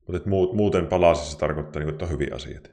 Mutta muuten palasissa tarkoittaa, niin kuin, että on hyviä asiat.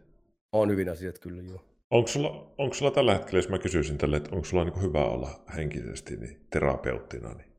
On hyvin asiat kyllä, joo. Onko sulla, onko sulla tällä hetkellä, jos mä kysyisin tälle, että onko sulla niin hyvä olla henkisesti niin terapeuttina, niin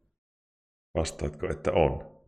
vastaatko, että on?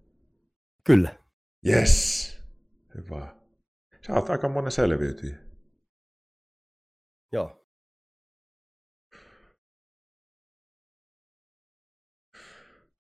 Kyllä. Yes! Hyvä. Sä oot aika monen selviytyjä. Joo.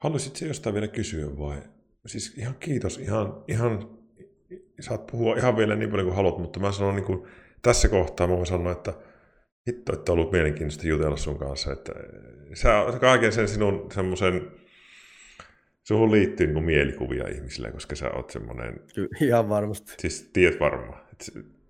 Haluaisitko jostain vielä kysyä vai? Siis ihan kiitos, ihan, ihan, saat puhua ihan vielä niin paljon kuin haluat, mutta mä sanon niin kuin, tässä kohtaa mä voin sanoa, että hitto, että on ollut mielenkiintoista jutella sun kanssa, että sä oot kaiken sen sinun semmoisen, suhun liittyy niin kuin mielikuvia ihmisille, koska sä oot semmoinen, ihan varmasti. siis tiedät varmaan.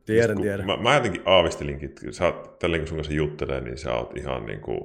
Tiedän, kun tiedän. Mä, mä jotenkin aavistelinkin, että sä oot, tälleen kun sun kanssa juttelee, niin sä oot ihan niin kuin,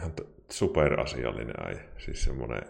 ihan superasiallinen äijä. Siis semmoinen,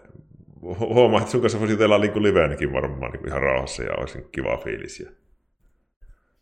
huomaa, että sun kanssa voisi jutella niin liveenäkin varmaan niin ihan rauhassa ja olisi kiva fiilis. Ja,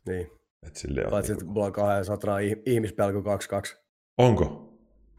Niin. että silleen, Paitsi, niin että kuin, mulla on 200 ih- ihmispelko 22. onko?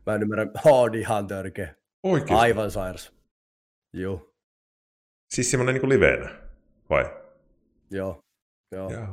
Mä en ymmärrä, on ihan törkeä. Oikein? Aivan sairas. Joo, Siis semmoinen niin liveenä, vai? joo. joo. Joo.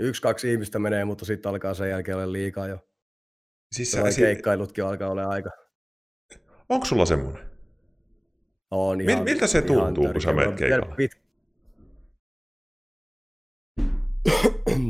Yksi, kaksi ihmistä menee, mutta sitten alkaa sen jälkeen olla liikaa jo. Siis sä, si- keikkailutkin alkaa olla aika. onko sulla semmoinen? On ihan, miltä se ihan tuntuu, kun sä menet keikalle? pit-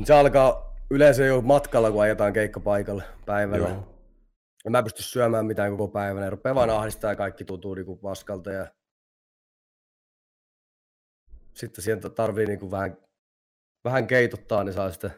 se alkaa yleensä jo matkalla, kun ajetaan keikkapaikalle päivällä. Joo. Ja mä en pysty syömään mitään koko päivänä. Ja rupeaa vaan ahdistaa ja kaikki tuntuu niinku paskalta. Ja... sitten sieltä tarvii niin kuin vähän, vähän keitottaa, niin saa sitten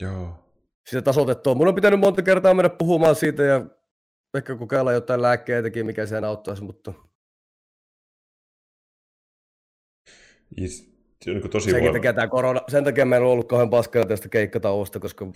Joo. sitä tasoitettua. Mun on pitänyt monta kertaa mennä puhumaan siitä ja ehkä kokeilla jotain lääkkeitäkin, mikä sen auttaisi, mutta Is, se on niin tosi senkin takia tämä korona, sen takia meillä on ollut kauhean paskaa tästä keikkatauosta, koska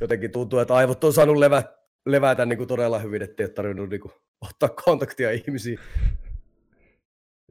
jotenkin tuntuu, että aivot on saanut levä, levätä niin kuin todella hyvin, ettei ole tarvinnut niin kuin ottaa kontaktia ihmisiin,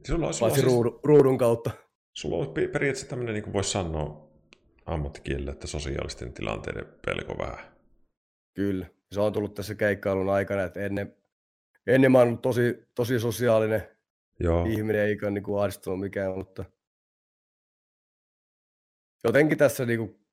Sulla, on- sulla, on paitsi siis, ruudun, ruudun kautta. sulla on pe- periaatteessa tämmöinen, niin kuin voisi sanoa ammattikielellä, että sosiaalisten tilanteiden pelko vähän. Kyllä. Se on tullut tässä keikkailun aikana, että ennen, ennen mä oon ollut tosi, tosi sosiaalinen Joo. ihminen, eikä niin kuin ahdistunut mikään, mutta jotenkin tässä niin kuin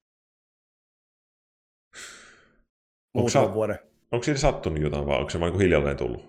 Onko sä- muutaman vuoden. Onko siinä sattunut jotain vai onko se vaan niin hiljalleen tullut?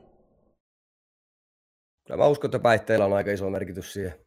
Kyllä mä uskon, että päihteillä on aika iso merkitys siihen.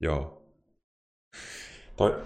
Joo. Toi,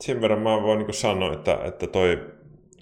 sen verran mä voin niin sanoa, että, että toi,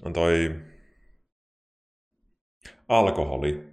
on toi alkoholi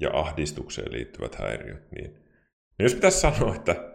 ja ahdistukseen liittyvät häiriöt, niin, niin jos pitäisi sanoa, että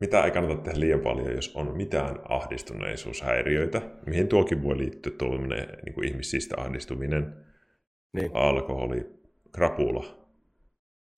mitä ei kannata tehdä liian paljon, jos on mitään ahdistuneisuushäiriöitä, mihin tuokin voi liittyä tuollainen niin kuin ihmisistä ahdistuminen, Niin. alkoholi, krapula.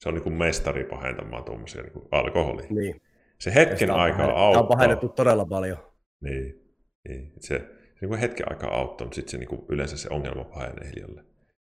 Se on niin kuin mestari pahentamaan tuommoisia niin kuin alkoholi. niin. Se hetken on aikaa pahennettu- auttaa. Sitä on pahennettu todella paljon. Niin, niin. Se, se niin kuin hetken aikaa auttaa, mutta sitten se niin kuin yleensä se ongelma pahenee hiljalle.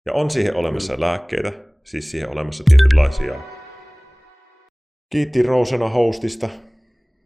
Ja on siihen olemassa Kyllä. lääkkeitä, siis siihen olemassa tietynlaisia. Kiitti Rousena hostista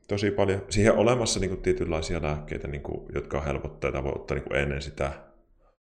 tosi paljon. Siihen on olemassa niin kuin, tietynlaisia lääkkeitä, niin kuin, jotka helpottaa tai voi ottaa niin kuin, ennen sitä.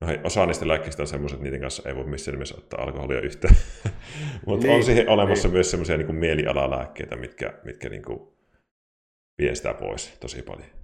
No hei, osa niistä lääkkeistä on semmoiset, että niiden kanssa ei voi missään nimessä ottaa alkoholia yhtään. Mutta Niin, on siihen olemassa niin. myös semmoisia niin mielialalääkkeitä, mitkä, mitkä niin kuin, vie sitä pois tosi paljon.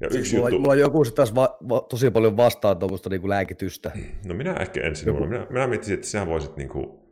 Ja Siis yksi mulla, juttu, mulla joku se taas va, va, tosi paljon vastaa tuommoista niin lääkitystä. no minä ehkä ensin, Joku- minä, minä miettisin, että sinä voisit niinku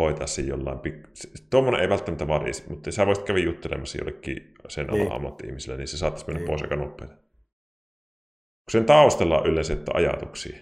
hoitaa sen jollain, pik... tuommoinen ei välttämättä vaadisi, mutta sä voisit käydä juttelemassa jollekin sen alan Niin. ammatti-ihmiselle, niin se saattaisi mennä Niin. pois aika nopeasti. Kun sen taustalla on yleensä että ajatuksia,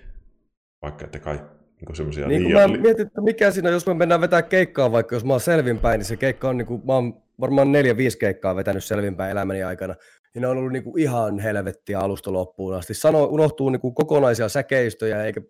vaikka että kai niinku semmoisia Niin kun mä mietin, että mikä siinä, jos me mennään vetää keikkaa, vaikka jos mä oon selvinpäin, niin se keikka on, niin kuin, mä oon varmaan neljä, viisi keikkaa vetänyt selvinpäin elämäni aikana. Ja ne on ollut niin kuin ihan helvettiä alusta loppuun asti. Sano, unohtuu niin kuin kokonaisia säkeistöjä, eikä...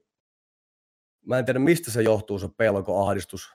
Mä en tiedä, mistä se johtuu, se pelko, ahdistus.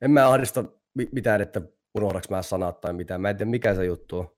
En mä ahdista mi- mitään, että unohdaks mä sanat tai mitään. Mä en tiedä, mikä se juttu on.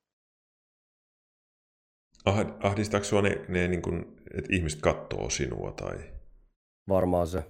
Ah- Ahdistaako sua ne, ne niin kuin, että ihmiset katsoo sinua tai... Varmaan se.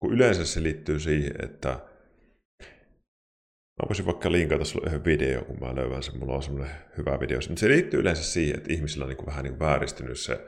Kun yleensä se liittyy siihen, että mä voisin vaikka linkata sulle yhden video, kun mä löydän sen, mulla on semmoinen hyvä video. Mutta se liittyy yleensä siihen, että ihmisillä on niin kuin vähän niin kuin vääristynyt se,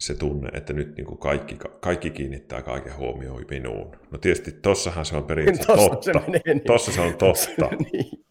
se tunne, että nyt niin kuin kaikki, kaikki kiinnittää kaiken huomioon minuun. No tietysti tossahan se on periaatteessa Tossa totta. se menee, niin. Tossa se on totta. niin.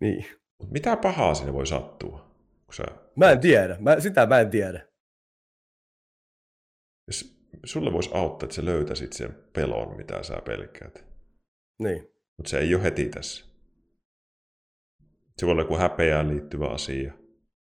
niin. Mut mitä pahaa siinä voi sattua? Kun sä, Mä en tiedä. Mä, sitä mä en tiedä. jos sulle voisi auttaa, että sä löytäisit sen pelon, mitä sä pelkäät. Niin. Mutta se ei ole heti tässä. Se voi olla joku häpeään liittyvä asia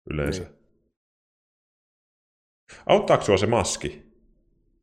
yleensä. Niin. Auttaako sua se maski?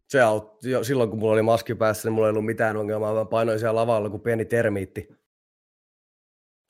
Se autti, jo, silloin kun mulla oli maski päässä, niin mulla ei ollut mitään ongelmaa. Mä painoin siellä lavalla kuin pieni termiitti.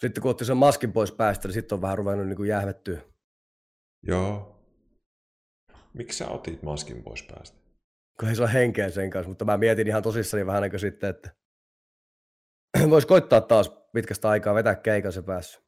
Sitten kun otti sen maskin pois päästä, niin sitten on vähän ruvennut niin kuin. Joo. Miksi sä otit maskin pois päästä? Kun ei saa henkeä sen kanssa, mutta mä mietin ihan tosissani vähän niin sitten, että vois koittaa taas pitkästä aikaa vetää keikan se päässä.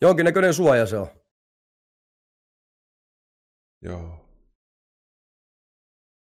Jonkinnäköinen suoja se on. Joo.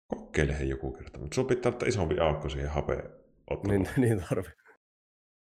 Kokeile hei joku kerta, mutta sun pitää ottaa isompi aukko siihen hapeen ottamaan. Niin, niin tarvii.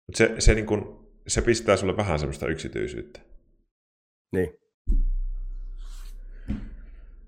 Mut se, se, niin kun, se pistää sulle vähän semmoista yksityisyyttä. Niin.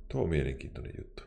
Tuo on mielenkiintoinen juttu.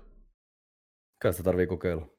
Kai sitä tarvii kokeilla.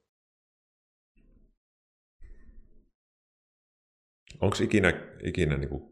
Onko ikinä, ikinä niin kuin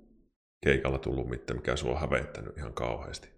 keikalla tullut mitään, mikä sua on hävettänyt ihan kauheasti?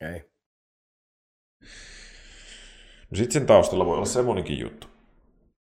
Ei. No sit sen taustalla voi olla semmoinenkin juttu.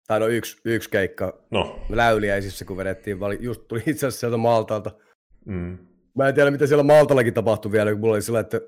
Tai no yksi, yksi keikka No, läyliäisissä, kun vedettiin, just tuli itse asiassa sieltä Maltalta. mm, Mä en tiedä, mitä siellä Maltallakin tapahtui vielä, kun mulla oli sillä, että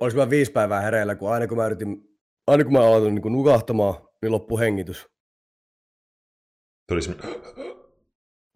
olisi mä viisi päivää hereillä, kun aina kun mä yritin, aina kun mä aloitin niin nukahtamaan, niin loppu hengitys. Tuli semmoinen...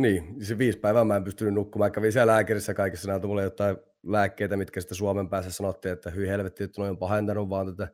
Niin, se viisi päivää mä en pystynyt nukkumaan. Kävin siellä lääkärissä kaikissa, näytö mulle jotain lääkkeitä, mitkä sitten Suomen päässä sanottiin, että hyi helvetti, että noin on pahentanut vaan tätä.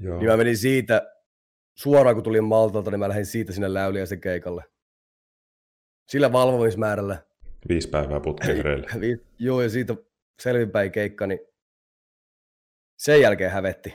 Joo. Niin mä menin siitä, suoraan kun tulin Maltalta, niin mä lähdin siitä sinne Läyliäisen keikalle. Sillä valvomismäärällä. Viisi päivää putkeen Joo, ja siitä selvinpäin keikka, niin sen jälkeen hävetti.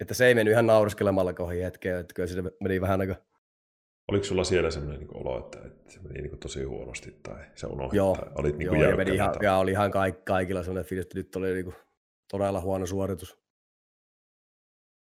Että se ei mennyt ihan nauriskelemalla kohin hetkeen, että kyllä se meni vähän aika... Oliko sulla siellä sellainen niin olo, että, että se meni niin tosi huonosti tai se unohti? Joo, tai olit niin joo ja, meni ihan, ja oli ihan kaik, kaikilla sellainen fiilis, että nyt oli niin kuin todella huono suoritus.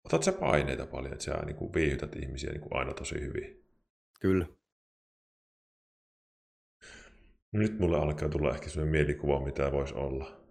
Otat sä paineita paljon, että sä niin kuin viihytät ihmisiä niin kuin aina tosi hyvin? Kyllä. No nyt mulle alkaa tulla ehkä sellainen mielikuva, mitä voisi olla.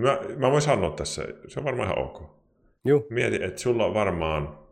Mä, mä voin sanoa tässä, se on varmaan ihan ok. Joo. Mieti, että sulla on varmaan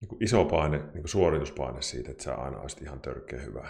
niin kuin iso paine, niin kuin suorituspaine siitä, että sä aina olisit ihan törkeä hyvä.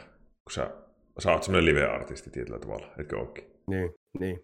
Kun sä, sä oot semmoinen live-artisti tietyllä tavalla, etkö ookin? Niin, niin.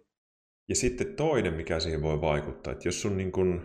Ja sitten toinen, mikä siihen voi vaikuttaa, että jos sun niin kuin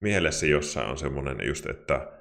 mielessä jossain on semmoinen just, että,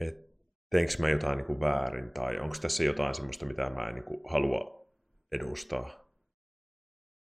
että teenkö mä jotain niin kuin väärin, tai onko tässä jotain semmoista, mitä mä en niin kuin halua edustaa.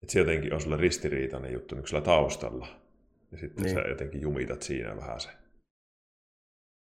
Että se jotenkin on sulle ristiriitainen juttu niin sulla taustalla. Ja sitten niin. sä jotenkin jumitat siinä vähän se.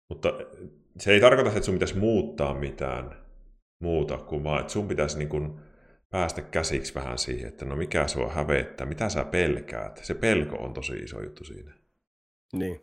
Mutta se ei tarkoita, että sun pitäisi muuttaa mitään muuta kuin vaan, että sun pitäisi niin kuin päästä käsiksi vähän siihen, että no mikä sua hävettää, mitä sä pelkäät. Se pelko on tosi iso juttu siinä. Niin.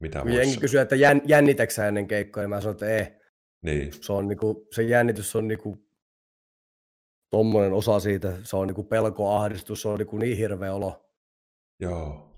Mitä Jengi kysyy, että jän, jännitäksä ennen keikkoa, ja mä sanon, että ei. Niin. Se, on niinku, se jännitys on niinku tommonen osa siitä, se on niinku pelko, ahdistus, se on niinku niin hirveä olo. Joo.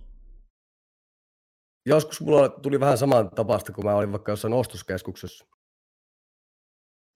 Joskus mulla tuli vähän saman tapasta, kun mä olin vaikka jossain ostoskeskuksessa.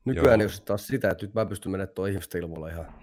Nykyään jos taas sitä, että nyt mä pystyn menemään tuon ihmisten ilmoilla ihan.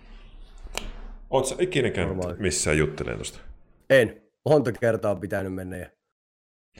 Oletko sä ikinä käynyt missään juttelemaan tuosta? En. Monta kertaa on pitänyt mennä. Ja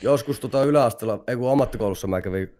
joskus tota yläasteella, ei kun ammattikoulussa mä kävin,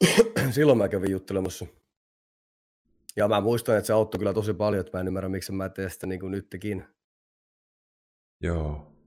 silloin mä kävin juttelemassa. Ja mä muistan, että se auttoi kyllä tosi paljon, että mä en ymmärrä, miksi mä teen sitä niin kuin nytkin. Joo.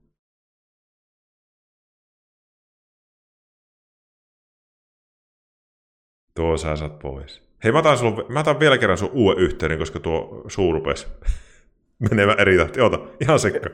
Tuo sä saat pois. Hei, mä otan, sulla, mä otan vielä kerran sun uuden yhteyden, koska tuo suu rupesi menemään eri tahti. Oota, ihan sekka.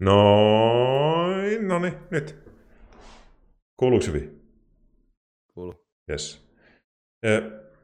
Noin, no niin, nyt. Kuuluuko hyvin? Kuuluu. Yes.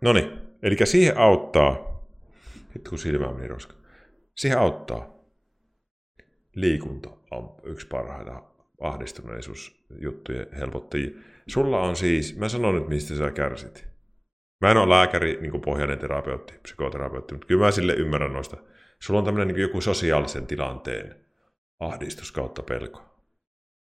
no niin, eli siihen auttaa, nyt kun silmä meni roska, siihen auttaa liikunta on yksi parhaita ahdistuneisuusjuttujen helpottajia. Sulla on siis, mä sanon nyt mistä sä kärsit. Mä en ole lääkäri, niin pohjainen terapeutti, psykoterapeutti, mutta kyllä mä sille ymmärrän noista. Sulla on tämmöinen niin joku sosiaalisen tilanteen ahdistus kautta pelko,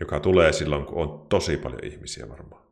joka tulee silloin, kun on tosi paljon ihmisiä varmaan.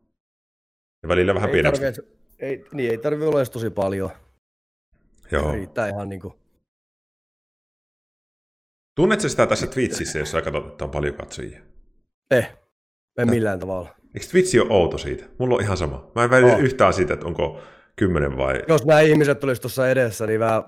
Ja välillä vähän pieneksi. ei, niin, ei tarvitse olla edes tosi paljon. Joo. Riittää ihan niin kuin... Tunnetko sitä tässä Twitchissä, jos sä katsot, että on paljon katsojia? Eh. En millään tavalla. Eikö Twitch ole outo siitä? Mulla on ihan sama. Mä en välitä oh. yhtään siitä, että onko kymmenen vai... Jos nämä ihmiset tulisi tuossa edessä, niin vähän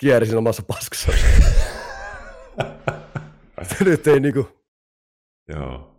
kierisin omassa paskassa. Nyt ei niinku... Joo.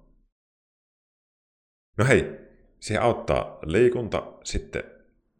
No hei, se auttaa liikunta sitten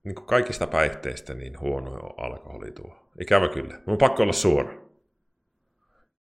niin kuin kaikista päihteistä niin huono on alkoholi tuo. Ikävä kyllä. Mun on pakko olla suora.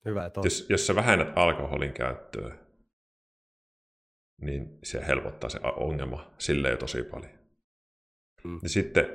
Hyvä, jos, jos sä vähennät alkoholin käyttöä, niin se helpottaa se ongelma sille jo tosi paljon. Mm. Ja sitten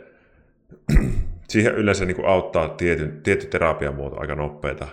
siihen yleensä niin kuin auttaa tietty, tietty terapiamuoto aika nopeita,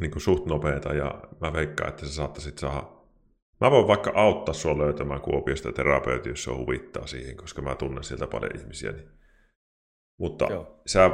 niin kuin suht nopeita, ja mä veikkaan, että sä saattaisit saada Mä voin vaikka auttaa sua löytämään Kuopiosta terapeuti, jos se huvittaa siihen, koska mä tunnen sieltä paljon ihmisiä. Niin. Mutta Joo. sä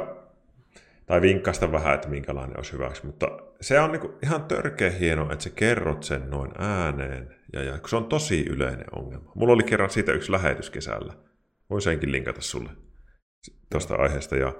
tai vinkkasta vähän, että minkälainen olisi hyväksi. Mutta se on niin ihan törkeä hieno, että sä kerrot sen noin ääneen, ja, ja se on tosi yleinen ongelma. Mulla oli kerran siitä yksi lähetys kesällä. Voin senkin linkata sulle tuosta aiheesta. Ja...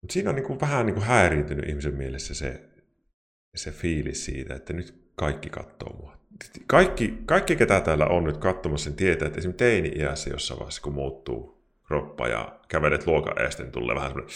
Mutta siinä on niin kuin vähän niin kuin häiriintynyt ihmisen mielessä se, se fiilis siitä, että nyt kaikki katsoo mua. Kaikki, kaikki, ketä täällä on nyt katsomassa, sen tietää, että esimerkiksi teini-iässä jossain vaiheessa, kun muuttuu kroppa ja kävelet niin tulee vähän semmoinen,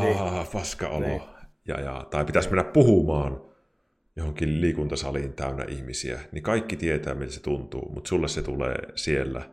niin. paska olo. Niin. Ja, ja, tai pitäisi mennä puhumaan johonkin liikuntasaliin täynnä ihmisiä, niin kaikki tietää, miltä se tuntuu, mutta sulle se tulee siellä.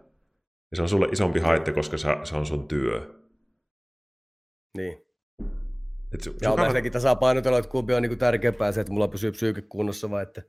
Ja se on sulle isompi haitta, koska se on sun työ. Niin. Et su, ja on kannat... sekin tasapainotella, että kumpi on niinku tärkeämpää se, että mulla pysyy psyyke kunnossa vai että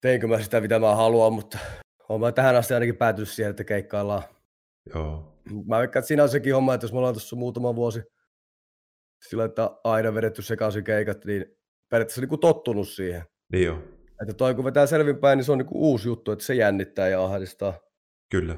teinkö mä sitä, mitä mä haluan, mutta olen tähän asti ainakin päätynyt siihen, että keikkaillaan. Joo. Mä veikkaan, että siinä on sekin homma, että jos me ollaan tuossa muutama vuosi sillä, että aina vedetty sekaisin keikat, niin periaatteessa niin kuin tottunut siihen. Niin joo. Että toi kun vetää selvinpäin, niin se on niin kuin uusi juttu, että se jännittää ja ahdistaa. Kyllä.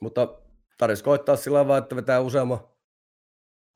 Mutta tarvitsisi koittaa sillä tavalla, että vetää useamman,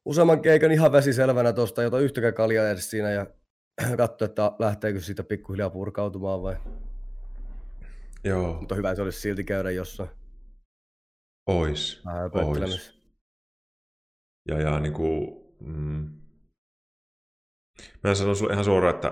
useamman keikan ihan vesiselvänä tuosta, jota yhtäkään kaljaa edes siinä ja katsoa, että lähteekö siitä pikkuhiljaa purkautumaan vai. Joo. Mutta hyvä se olisi silti käydä jossain. Ois. Ois. Ja, ja niin kuin, mm, Mä sanon ihan suoraan, että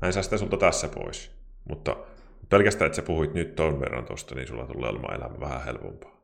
mä en saa sitä sulta tässä pois. Mutta pelkästään, että sä puhuit nyt ton verran tosta, niin sulla tulee olemaan elämä vähän helpompaa.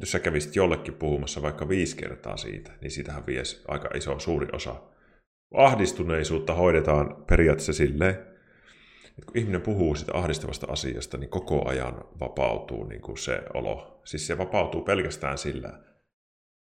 Jos sä kävisit jollekin puhumassa vaikka viisi kertaa siitä, niin siitähän vies aika iso, suuri osa. Ahdistuneisuutta hoidetaan periaatteessa silleen, että kun ihminen puhuu sitä ahdistavasta asiasta, niin koko ajan vapautuu niin kuin se olo. Siis se vapautuu pelkästään sillä.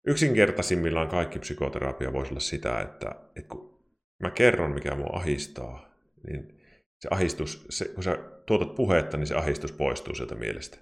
Yksinkertaisimmillaan kaikki psykoterapia voisi olla sitä, että, että kun mä kerron, mikä mua ahistaa, niin se ahistus, se, kun sä tuotat puhetta, niin se ahistus poistuu sieltä mielestä.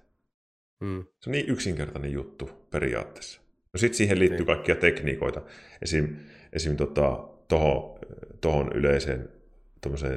Hmm. Se on niin yksinkertainen juttu periaatteessa. No sitten siihen liittyy niin. kaikkia tekniikoita. Esim, esim tota, tohon, tohon yleiseen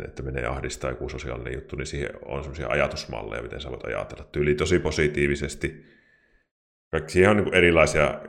että menee ahdistaa joku sosiaalinen juttu, niin siihen on semmoisia ajatusmalleja, miten sä voit ajatella. Tyyli tosi positiivisesti. Kaikki siihen on niin erilaisia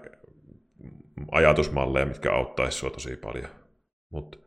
ajatusmalleja, mitkä auttaisi sua tosi paljon. Mutta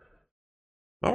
Mä,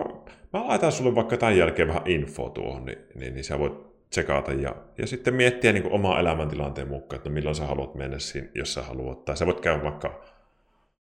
mä laitan sulle vaikka tämän jälkeen vähän info tuohon, niin, niin, niin sä voit tsekata ja, ja sitten miettiä niin omaa elämäntilanteen mukaan, että milloin sä haluat mennä siinä, jos sä haluat. Tai sä voit käydä vaikka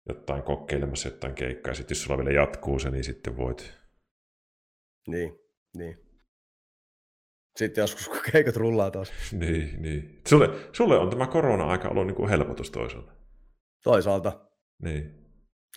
jotain kokeilemassa jotain keikkaa, ja sitten jos sulla vielä jatkuu se, niin sitten voit. Niin, niin. Sitten joskus, kun keikat rullaa taas. niin, niin. Sulle, sulle on tämä korona-aika ollut niin kuin helpotus toisaalta. Toisaalta. Niin.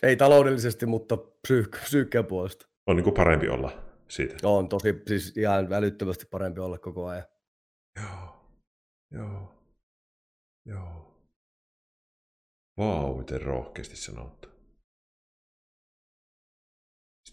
Ei taloudellisesti, mutta psyyk- psyykkeen puolesta on niin kuin parempi olla siitä. On tosi, siis ihan älyttömästi parempi olla koko ajan. Joo, joo, joo. Vau, miten rohkeasti sanottu.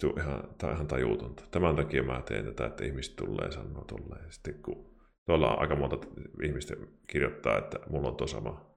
Sitten ihan, tämä on ihan tajuutonta. Tämän takia mä teen tätä, että ihmiset tulee sanoa tolleen. Sitten kun tuolla on aika monta ihmistä kirjoittaa, että mulla on tuo sama.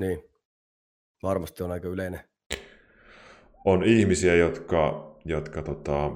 Niin. Varmasti on aika yleinen. On ihmisiä, jotka jotka tota,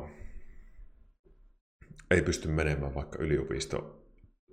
ei pysty menemään vaikka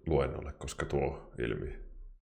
luennolle, koska tuo ilmiö.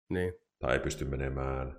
Niin. Tai ei pysty menemään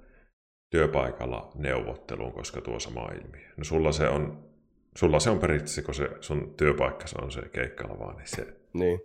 työpaikalla neuvotteluun, koska tuo sama ilmiö. No sulla se on, sulla se on periaatteessa, kun se sun työpaikka se on se keikkalla vaan, niin se... Niin.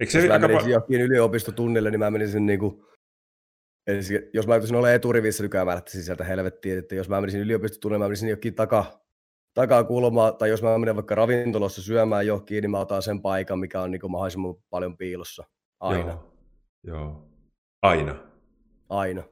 Eikö se jos mä menisin pa- johonkin yliopistotunnille, niin mä menisin niinku, jos mä yrittäisin olla eturivissä, niin mä lähtisin sieltä helvettiin, että jos mä menisin yliopistotunnille, mä menisin johonkin taka, takakulmaa, tai jos mä menen vaikka ravintolassa syömään johonkin, niin mä otan sen paikan, mikä on niin mahdollisimman paljon piilossa. Aina. Joo. Joo. Aina? Aina.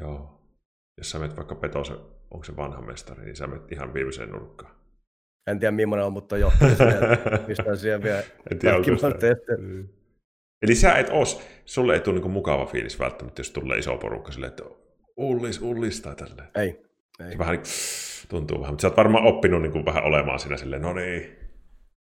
Joo. Jos sä menet vaikka Petosen, onko se vanha mestari, niin sä menet ihan viimeiseen nurkkaan. En tiedä millainen on, mutta joo, pistän siihen vielä en tiedä, niin. Eli sä et os, sulle ei tule niinku mukava fiilis välttämättä, jos tulee iso porukka silleen, että ullis, ullis tai tälleen. Ei. ei. Vähän niin, tuntuu vähän. Mutta sä oot varmaan oppinut niin kuin vähän olemaan siinä silleen, no niin.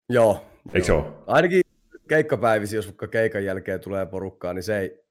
Joo. Eikö joo. se ole? Ainakin keikkapäivisi, jos vaikka keikan jälkeen tulee porukkaa, niin se ei,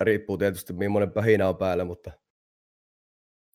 riippuu tietysti millainen pähinä on päällä, mutta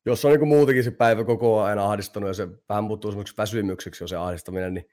jos on niin muutenkin se päivä koko ajan ahdistanut ja se vähän muuttuu semmoiksi väsymykseksi jo se ahdistaminen, niin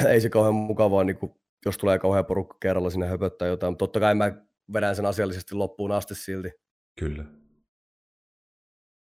ei se kauhean mukavaa, niin kuin, jos tulee kauhean porukka kerralla sinne höpöttää jotain, mutta totta kai mä vedän sen asiallisesti loppuun asti silti. Kyllä.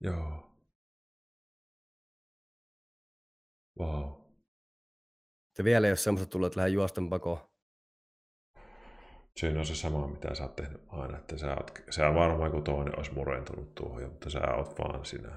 Joo. Wow. Se vielä ei ole semmoista tullut, että lähden juosten pakoon. Se on se sama, mitä sä oot tehnyt aina, että sä, oot, sä varmaan kun toinen olisi murentunut tuohon, mutta sä oot vaan sinä.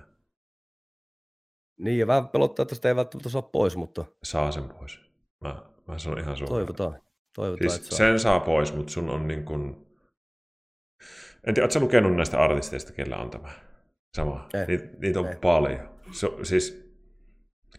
Niin, ja vähän pelottaa, että sitä ei välttämättä saa pois, mutta... Saa sen pois. Mä, mä sanon ihan suoraan. Toivotaan. Toivotaan siis saa. Sen saa pois, mutta sun on niin kuin... En tiedä, ootko lukenut näistä artisteista, kellä on tämä sama? Ei. Niitä, niitä on ei. paljon. So, siis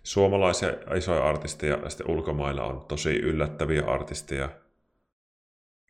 suomalaisia isoja artisteja ja sitten ulkomailla on tosi yllättäviä artisteja,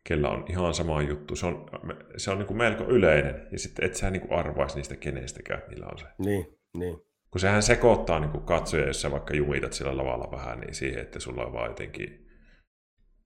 kellä on ihan sama juttu. Se on, se on niin kuin melko yleinen ja sitten et sä niin kuin arvaisi niistä kenestäkään, että niillä on se. Niin, niin. Kun sehän sekoittaa niin kuin katsoja, jos sä vaikka jumitat sillä lavalla vähän, niin siihen, että sulla on vaan jotenkin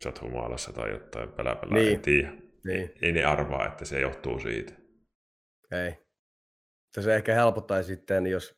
sä oot humalassa tai jotain peläpälää, niin. en tiedä. Niin. Ei ne arvaa, että se johtuu siitä. Ei. Se ehkä helpottaisi sitten, jos,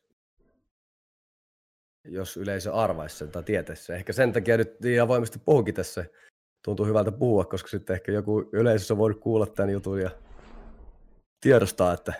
jos yleisö arvaisi sen tai tietäisi sen. Ehkä sen takia nyt ihan voimasti puhukin tässä. Tuntuu hyvältä puhua, koska sitten ehkä joku yleisössä voi kuulla tämän jutun ja tiedostaa, että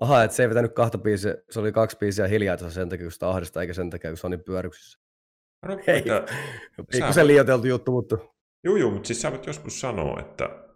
aha, että se ei vetänyt kahta biisiä, se oli kaksi biisiä hiljaa sen takia, kun sitä ahdista, eikä sen takia, kun se on niin pyöryksissä. No, Ei, pikkusen liioiteltu juttu, mutta... Joo, joo, mutta siis sä voit joskus sanoa, että...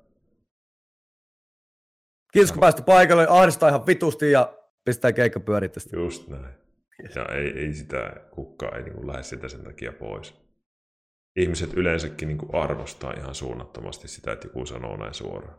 Kiitos, kun päästä paikalle, ahdistaa ihan vitusti ja pistää keikka pyörittästi. Just näin. Ja ei, ei sitä kukaan ei niin lähde sitä sen takia pois. Ihmiset yleensäkin niin kuin arvostaa ihan suunnattomasti sitä, että joku sanoo näin suoraan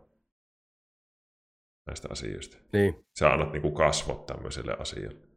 näistä asioista. Niin. Sä annat niin kuin kasvot tämmöiselle asialle.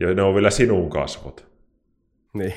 Ja ne on vielä sinun kasvot. Niin.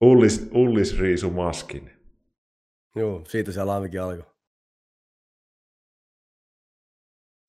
Ullis, Ullis Riisu Maskin. Joo, siitä se laamikin alkoi.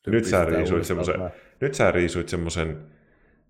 Nyt sä, riisuit semmosen, nyt sä riisuit semmoisen,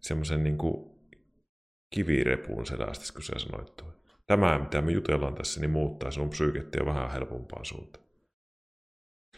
semmoisen niin kivirepun selästä, kun sä sanoit tuo. Tämä, mitä me jutellaan tässä, niin muuttaa sun psyykettiä vähän helpompaan suuntaan.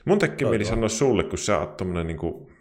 Mun tekee mieli sanoa sulle, kun sä oot tommonen niin kuin,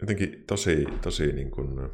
jotenkin tosi, tosi niin kuin,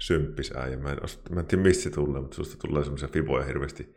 symppis äijä. Mä en, mä en tiedä, mistä se tulee, mutta susta tulee semmoisia fiboja hirveästi.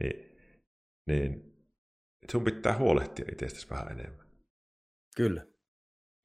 Niin, niin sun pitää huolehtia itsestäsi vähän enemmän. Kyllä.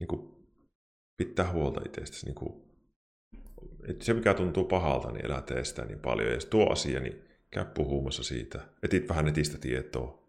Niin kuin, pitää huolta itsestäsi. Niin kuin, että se, mikä tuntuu pahalta, niin elää tee sitä niin paljon. Ja jos tuo asia, niin käy puhumassa siitä. Etit vähän netistä tietoa.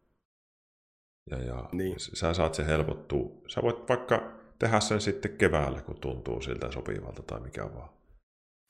Ja, ja niin. sä saat se helpottua. Sä voit vaikka tehdä sen sitten keväällä, kun tuntuu siltä sopivalta tai mikä vaan.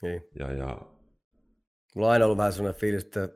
Niin. Ja, ja... Mulla on aina ollut vähän sellainen fiilis, että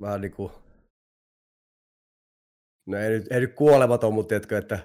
vähän niin kuin... No ei nyt, ei nyt kuolematon, mutta tiedätkö, että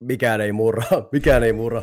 mikään ei murra, mikään ei murra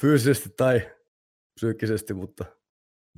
fyysisesti tai psyykkisesti, mutta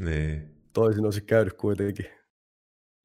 niin. toisin olisi käynyt kuitenkin.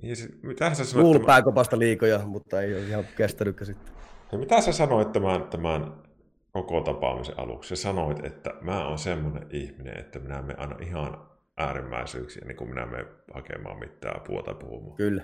Ja se, mitä sä sanoit? Luullut pääkopasta liikoja, mutta ei ole ihan kestänytkään sitten. Ja mitä sä sanoit tämän, tämän koko tapaamisen aluksi. Sä sanoit, että mä oon semmoinen ihminen, että minä me aina ihan äärimmäisyyksiä, niin kuin minä me hakemaan mitään apua tai puhumaan. Kyllä,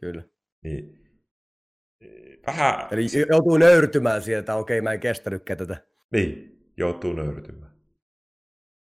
kyllä. Niin, vähän... Eli joutuu nöyrtymään sieltä, okei, mä en kestänytkään tätä. Niin, joutuu nöyrtymään.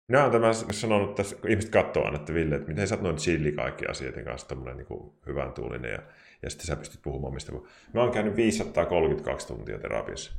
Minä olen tämä sanonut tässä, kun ihmiset katsoo aina, että Ville, että miten sä oot noin chilli kaikki asioiden kanssa, tämmöinen niin hyvän tuulinen, ja, ja sitten sä pystyt puhumaan mistä. Mä oon käynyt 532 tuntia terapiassa.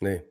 Niin.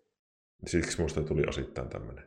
Siksi musta tuli osittain tämmöinen.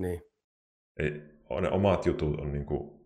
Niin. Ei, ne omat jutut on niinku...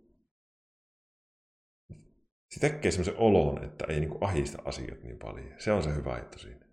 Se tekee semmoisen olon, että ei niinku ahista asiat niin paljon. Se on se hyvä juttu siinä.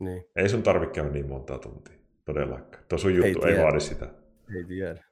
Niin. Ei sun tarvitse käydä niin montaa tuntia. Todellakaan. Tuo sun juttu ei, ei vaadi sitä. Ei tiedä.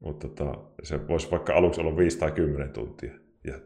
Mutta tota, se voisi vaikka aluksi olla 5 tai 10 tuntia. Ja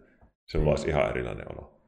se olisi ihan erilainen olo.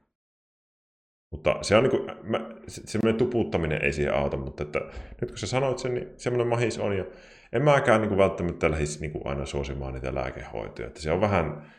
Mutta se on niin kuin, mä, semmoinen tuputtaminen ei siihen auta, mutta että nyt kun sä sanoit sen, niin semmoinen mahis on. Ja en mäkään niin kuin välttämättä lähdisi niin kuin aina suosimaan niitä lääkehoitoja. Että se on vähän,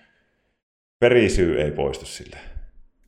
perisyy ei poistu sille.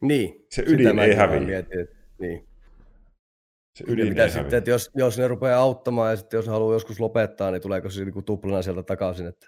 Niin. Se ydin ei häviä. Mietin, että, niin. Se ydin mitä sitten, että jos, jos ne rupeaa auttamaan ja sitten jos haluaa joskus lopettaa, niin tuleeko se niin kuin tuplana sieltä takaisin? Että...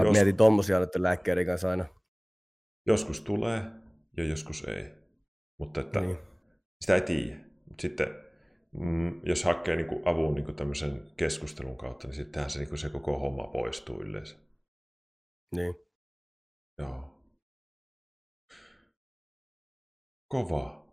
Jos... Mietin tommosia nyt lääkkeiden kanssa aina. Joskus tulee ja joskus ei. Mutta että niin. sitä ei tiedä. Mutta sitten mm, jos hakee niin kuin avun niin kuin tämmöisen keskustelun kautta, niin sittenhän se, niin kuin se koko homma poistuu yleensä. Niin. Joo. Kova.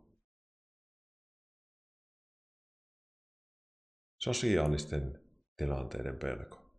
Sosiaalisten tilanteiden pelko.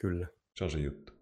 Kyllä. Se on se juttu.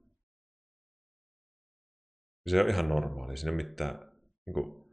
Se on ihan normaali. Siinä mitään, niin kuin,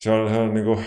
se on, se on niin kuin,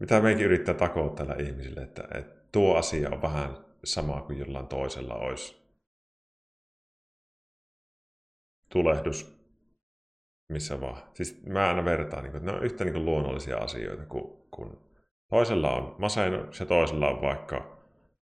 mitä meikin yrittää takoa tällä ihmisille, että, että tuo asia on vähän sama kuin jollain toisella olisi tulehdus missä vaan. Siis mä aina vertaan, niin kuin, että ne on yhtä niin kuin luonnollisia asioita kuin, kuin Toisella on masennus ja toisella on vaikka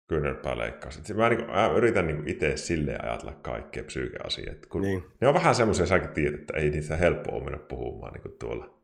kyynärpääleikkaus. Mä, niin kuin, mä yritän niin itse silleen ajatella kaikkea psyykeasiat. Kun niin. Ne on vähän semmoisia, säkin tiedät, että ei niitä helppoa ole mennä puhumaan niin kuin tuolla.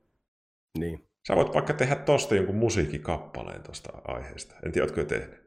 Niin. Sä voit vaikka tehdä tosta jonkun musiikkikappaleen tuosta aiheesta. En tiedä, ootko jo tehnyt?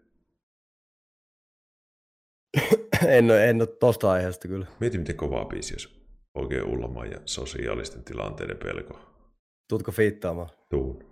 en, ole, en ole tosta aiheesta kyllä. Mieti, miten kovaa biisi, jos oikein ullama ja sosiaalisten tilanteiden pelko. Tuutko fiittaamaan? Tuun.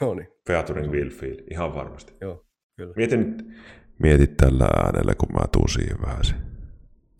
No niin. Featuring Will Feel, ihan varmasti. Joo, kyllä. Mieti nyt, mieti tällä äänellä, kun mä tuun siihen vähän se.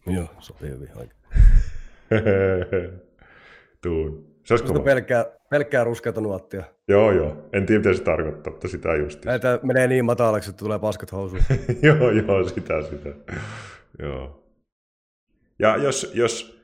Joo, sopii hyvin oikein. tuun. Se olisi kova. pelkkää, pelkkää ruskeata nuottia. Joo, joo. En tiedä, mitä se tarkoittaa, mutta sitä just. Näitä menee niin matalaksi, että tulee paskat housuun. joo, joo, sitä, sitä. joo. Ja jos, jos,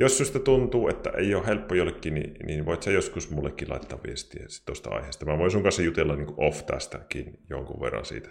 jos susta tuntuu, että ei ole helppo jollekin, niin, niin voit sä joskus mullekin laittaa viestiä tuosta aiheesta. Mä voin sun kanssa jutella niin off tästäkin jonkun verran siitä,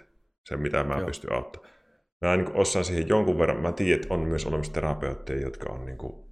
sen mitä mä Joo. pystyn auttamaan. Mä niin osaan siihen jonkun verran, mä tiedän, että on myös olemassa terapeutteja, jotka on niin kuin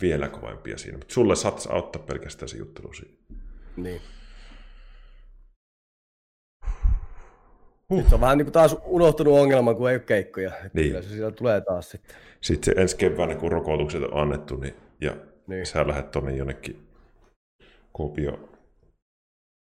vielä kovempia siinä, mutta sulle saattaisi auttaa pelkästään se juttelu siinä. Niin. Huh. Nyt on vähän niin kuin taas unohtunut ongelma, kun ei ole keikkoja. Niin. Kyllä se siellä tulee taas sitten. Sitten se ensi keväänä, kun rokotukset on annettu, niin, ja niin. sä lähdet tuonne jonnekin Kuopio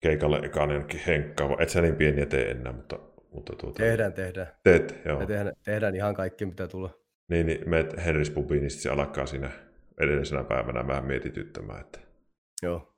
keikalle ekaan jonnekin henkkaan, et sä niin pieniä tee enää, mutta... mutta tuota, tehdään, tehdään. Teet, joo. Me tehdään, tehdään ihan kaikki, mitä tulee. Niin, niin meet Henris Pubiin, niin se alkaa siinä edellisenä päivänä vähän mietityttämään, että... Joo.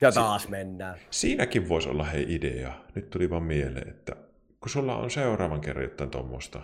Ja taas si- mennään. Siinäkin voisi olla hei idea. Nyt tuli vaan mieleen, että kun sulla on seuraavan kerran jotain tuommoista,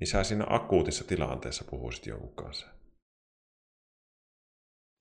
niin sä siinä akuutissa tilanteessa puhuisit jonkun kanssa.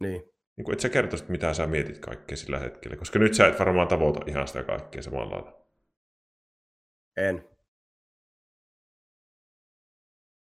Niin. niin kuin, et sä kertoisit, mitä sä mietit kaikkea sillä hetkellä, koska nyt sä et varmaan tavoita ihan sitä kaikkea samalla lailla. En.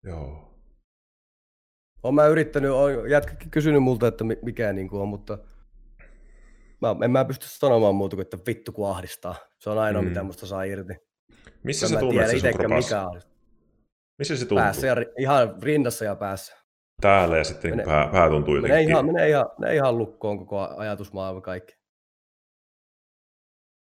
Joo. Olen mä yrittänyt, on jätkäkin kysynyt multa, että mikä niin kuin on, mutta mä, en mä pysty sanomaan muuta kuin, että vittu kun ahdistaa. Se on ainoa, mm. mitä musta saa irti. Missä se tunnet se sun mikä on. Missä se tuntuu? Päässä ja ihan rinnassa ja päässä. Täällä ja sitten menee, pää, pää tuntuu jotenkin. Menee ihan, menee, ihan, menee ihan lukkoon koko ajatusmaailma kaikki.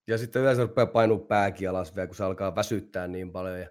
Ja sitten yleensä rupeaa painua pääkin alas vielä, kun se alkaa väsyttää niin paljon. Ja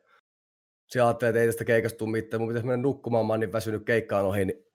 se ajattelee, että ei tästä keikasta tule mitään. Mun pitäisi mennä nukkumaan, mä oon niin väsynyt keikkaan ohi, niin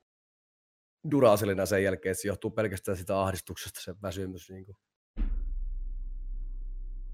Duraselina sen jälkeen, että se johtuu pelkästään sitä ahdistuksesta se väsymys. Niin kuin.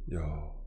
Joo.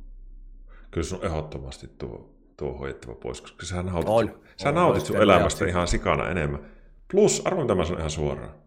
Kyllä sun ehdottomasti tuo, tuo hoidettava pois, koska sä nautit, on. Sä on, nautit sun elämästä ihan sikana enemmän. Plus, arvoin tämä sun ihan suoraan.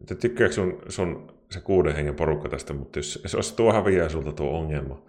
Että tykkääkö sun, sun se kuuden hengen porukka tästä, mutta jos, jos tuo häviää sulta tuo ongelma,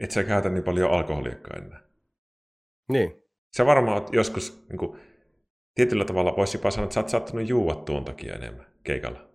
et sä käytä niin paljon alkoholiakaan enää. Niin. Sä varmaan oot joskus, niin kuin, tietyllä tavalla voisi jopa sanoa, että sä oot saattanut juua tuon takia enemmän keikalla.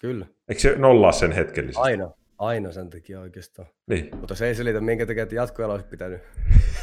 Kyllä. Eikö se nollaa sen hetkellisesti? Aina, aina sen takia oikeastaan. Niin. Mutta se ei selitä, minkä takia, että jatkoajalla olisi pitänyt.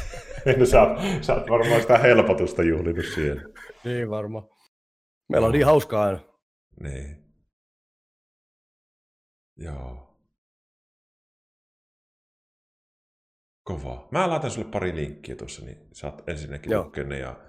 no, sä, oot, sä oot varmaan sitä helpotusta juhlinut siellä. niin varmaan. Meillä on niin hauskaa aina. Niin. Joo. Kova. Mä laitan sulle pari linkkiä tuossa, niin saat ensinnäkin lukea ja,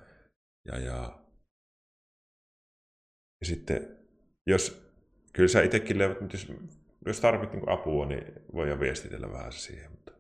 ja, ja, ja sitten, jos, kyllä sä itsekin levät, mutta jos, jos tarvit niin apua, niin voi viestitellä vähän siihen. Mutta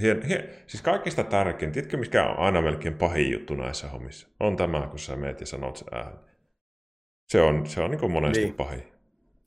hien, hien, siis kaikista tärkein, tiedätkö mikä on aina melkein pahin juttu näissä hommissa? On tämä, kun sä meet ja sanot se ääni. Se on, se on niin kuin monesti niin. pahin.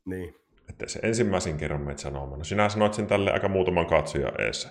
Niin. Että se ensimmäisen kerran meet sanomaan. No sinä sanoit sen tälle aika muutaman katsoja eessä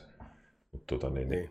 mutta tuota, niin, niin.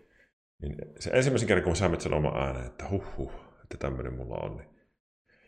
niin, se ensimmäisen kerran, kun sä menet sen oman ääneen, että huh, huh että tämmöinen mulla on. Niin.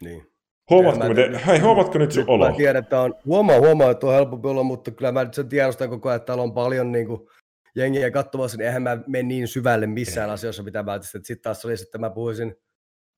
niin. Huomaatko, miten, hei, huomaatko nyt sun nyt olo? Mä tiedän, että on, huomaa, huomaa, että on helpompi olla, mutta kyllä mä nyt sen tiedostan koko ajan, että täällä on paljon niin kuin, jengiä katsomassa, niin eihän mä mene niin syvälle missään Ei. asioissa, mitä mä että sitten taas olisi, että mä puhuisin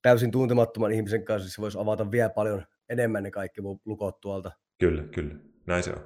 täysin tuntemattoman ihmisen kanssa, niin se voisi avata vielä paljon enemmän ne kaikki mun lukot tuolta. Kyllä, kyllä. Näin se on.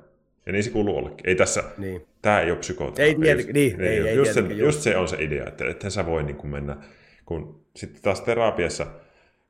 Ja niin se kuuluu ollekin. Ei tässä, niin. tämä ei ole psykoterapia. Ei, niin, niin, ei, ei, just, sen, just se on se idea, että että sä voi niin kuin mennä, kun sitten taas terapiassa,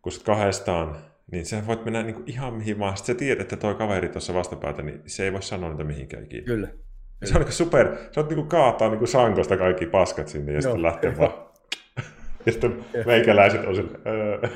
kun sit kahdestaan, niin sä voit mennä niin kuin ihan mihin vaan. Sitten sä tiedät, että toi kaveri tuossa vastapäätä, niin se ei voi sanoa niitä mihinkään ikinä. Kyllä. Ja se on niin super, se on niin kaataa niin sankosta kaikki paskat sinne ja Joo. sitten lähtee vaan. ja sitten meikäläiset on sille, öö.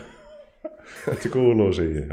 se kuuluu siihen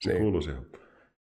Se niin. kuuluu siihen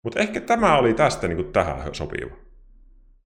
Mutta ehkä tämä oli tästä niin kuin tähän sopiva.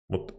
Mutta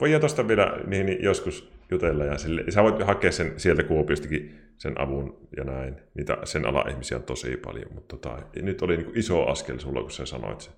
Voidaan tuosta vielä niin, niin joskus jutella ja sille, sä voit hakea sen sieltä Kuopiostakin sen avun ja näin. Niitä sen ala ihmisiä on tosi paljon, mutta tota, nyt oli niin iso askel sulla, kun sä sanoit sen.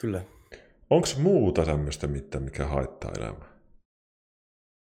Kyllä. Onko muuta tämmöistä mitään, mikä haittaa elämää?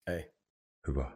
Ei. Hyvä.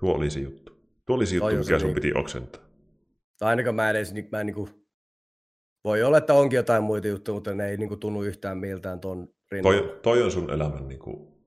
Tuo oli se juttu. Tuo oli se juttu, mikä sun niin... piti oksentaa. Tai ainakaan mä edes, niin, mä en niin kuin, voi olla, että onkin jotain muita juttuja, mutta ne ei niin kuin, tunnu yhtään miltään tuon rinnalla. Toi, toi on sun elämän, niin kuin,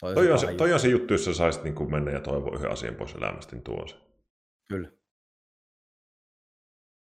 toi, toi, on se, toi on se juttu, jos sä saisit niin kuin mennä ja toivoa yhden asian pois elämästä, niin tuo on se. Kyllä.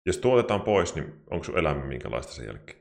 Jos tuotetaan pois, niin onko sun elämä minkälaista sen jälkeen?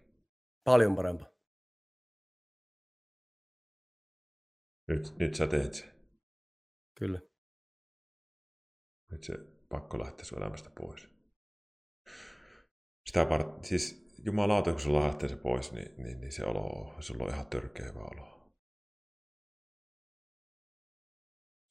Paljon parempaa. Nyt, nyt sä teet se. Kyllä. Nyt se pakko lähteä sun elämästä pois. Sitä part, siis jumalauta, kun sulla lähtee se pois, niin, niin, niin se olo, sulla on ihan törkeä hyvä olo.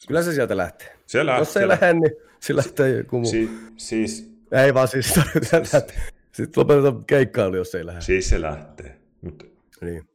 Kyllä se sieltä lähtee. Se lähtee. Jos se ei lähde, niin se lähtee joku muu. Si- siis... Ei vaan siis tarvitaan, siis... sitten lopetetaan keikkailu, jos ei lähde. Siis se lähtee. Mut niin.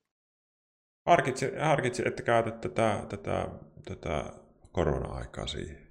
Harkitse, harkitse, että käytät tätä, tätä, tätä korona-aikaa siihen.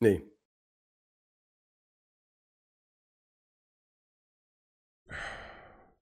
Niin.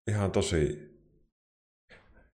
ihan tosi...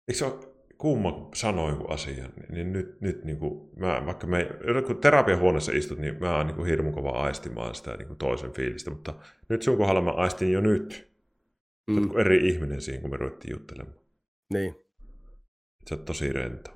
Eikö se ole kumma sanoa joku asia, niin nyt, nyt niin kuin, mä, vaikka me, kun terapiahuoneessa istut, niin mä oon niin hirmu kova aistimaan sitä niin kuin toisen fiilistä, mutta nyt sun kohdalla mä aistin jo nyt. Mm. Sä eri ihminen siinä, kun me ruvettiin juttelemaan. Niin. Se on tosi rento.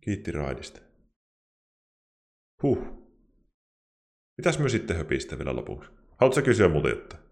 Kiitti raidista. Huh. Mitäs me sitten höpistä vielä lopuksi? Haluatko kysyä multa jotain?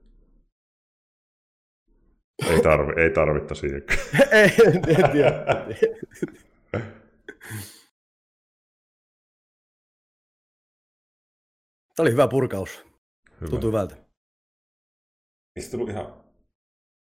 Ei, tarvi, ei tarvittaisi. ei, en tiedä. Tämä oli hyvä purkaus. Hyvä. Tuntuu hyvältä. Mistä tullut ihan...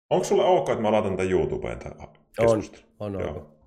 Onko sulle ok, että mä laitan tämän YouTubeen tämän keskustelun? On, on, on.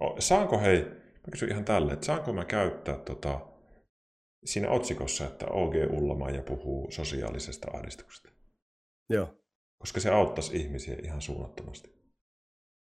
on. Saanko, hei, mä kysyn ihan tälle, että saanko mä käyttää tota, siinä otsikossa, että OG ja puhuu sosiaalisesta ahdistuksesta? Joo koska se auttaisi ihmisiä ihan suunnattomasti.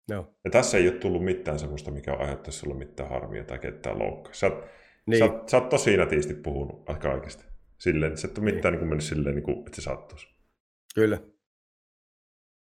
Joo. Ja tässä ei ole tullut mitään sellaista, mikä aiheuttaisi sulle mitään harmia tai ketään loukkaa. Sä, niin. sä, sä oot tosi nätisti puhunut kaikesta. Silleen, se et ole mitään niin. Niin mennyt silleen, niin kuin, että se sattuisi. Kyllä.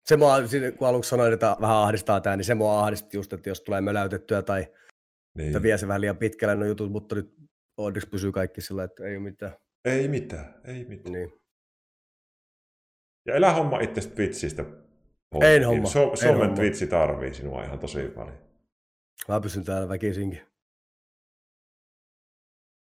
Se mua, kun aluksi sanoin, että vähän ahdistaa tämä, niin se mua ahdisti just, että jos tulee möläytettyä tai niin. että vie se vähän liian pitkälle no jutut, mutta nyt onneksi pysyy kaikki sillä, että ei ole mitään. Ei mitään, ei mitään. Niin. Ja elä homma itse Twitchistä. Ei homma. So, Suomen Twitchi tarvii sinua ihan tosi paljon. Mä pysyn täällä väkisinkin.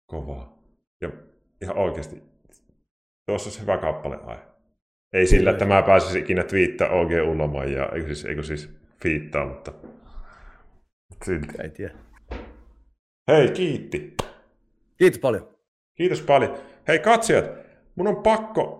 Kovaa. Ja ihan oikeasti, tuossa olisi hyvä kappale aihe. Ei sillä, että mä pääsisin ikinä twiittaa OG Ullamaan ja eikö siis, eikö siis fiittaa, mutta silti. Ei tiedä. Hei, kiitti. Kiitos paljon. Kiitos paljon. Hei katsojat, mun on pakko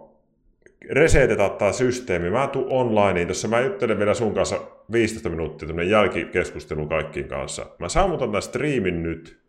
resetetään tämä systeemi. Mä tuun onlineen, jossa mä juttelen vielä sun kanssa 15 minuuttia tämmöinen jälkikeskustelu kaikkiin kanssa. Mä sammutan tämän striimin nyt.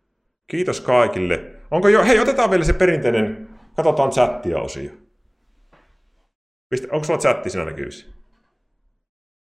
Kiitos kaikille. Onko jo, hei otetaan vielä se perinteinen, katsotaan chattia osio. Onko sulla chatti siinä näkyvissä?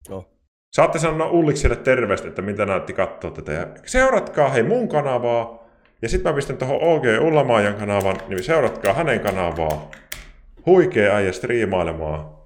No. Saatte sanoa Ullikselle terveistä, että mitä näytti katsoa tätä. Ja seuratkaa hei mun kanavaa. Ja sitten mä pistän tuohon OG Ullamaajan kanavan, niin seuratkaa hänen kanavaa huikea äijä striimailemaan.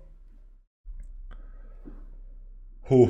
Huh.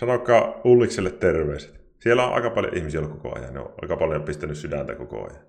Sanokaa Ullikselle terveiset. Siellä on aika paljon ihmisiä ollut koko ajan. Ne on aika paljon pistänyt sydäntä koko ajan.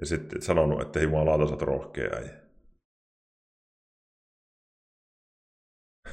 Ja sitten sanonut, että jumalauta sä oot rohkea äijä.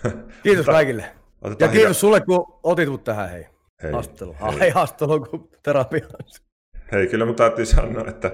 Kiitos kaikille. ja kiitos hida... sulle, kun otit mut tähän, hei. hei haastattelu. Hei. Ai haastattelu kuin terapiaan. Hei, kyllä mun täytyy sanoa, että,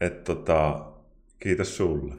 että tota, Kiitos sulle.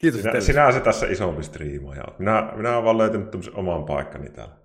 Kiitos sinä, sinä se tässä isompi striimaaja Minä, minä olen vaan löytänyt oman paikkani täällä.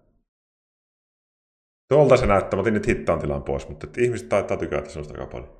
Tuolta se näyttää. Mä otin nyt hittaan tilan pois, mutta ihmiset taitaa tykätä sinusta aika paljon.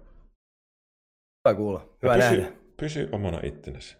Hyvä kuulla. Hyvä pysy, nähdä. Pysy omana ittenesi.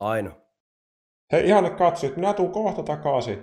Aino. Hei, ihan katsojat, minä tuun kohta takaisin.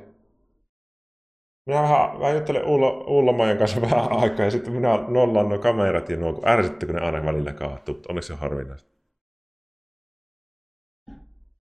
Minä vähän, vähän juttelen Ulla, Ulla kanssa vähän aikaa ja sitten minä nollaan nuo kamerat ja nuo, kun ärsyttä, kun ne aina välillä kaatuu. Onneksi se on harvinaista.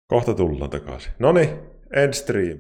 Kohta tullaan takaisin. Noni, end stream.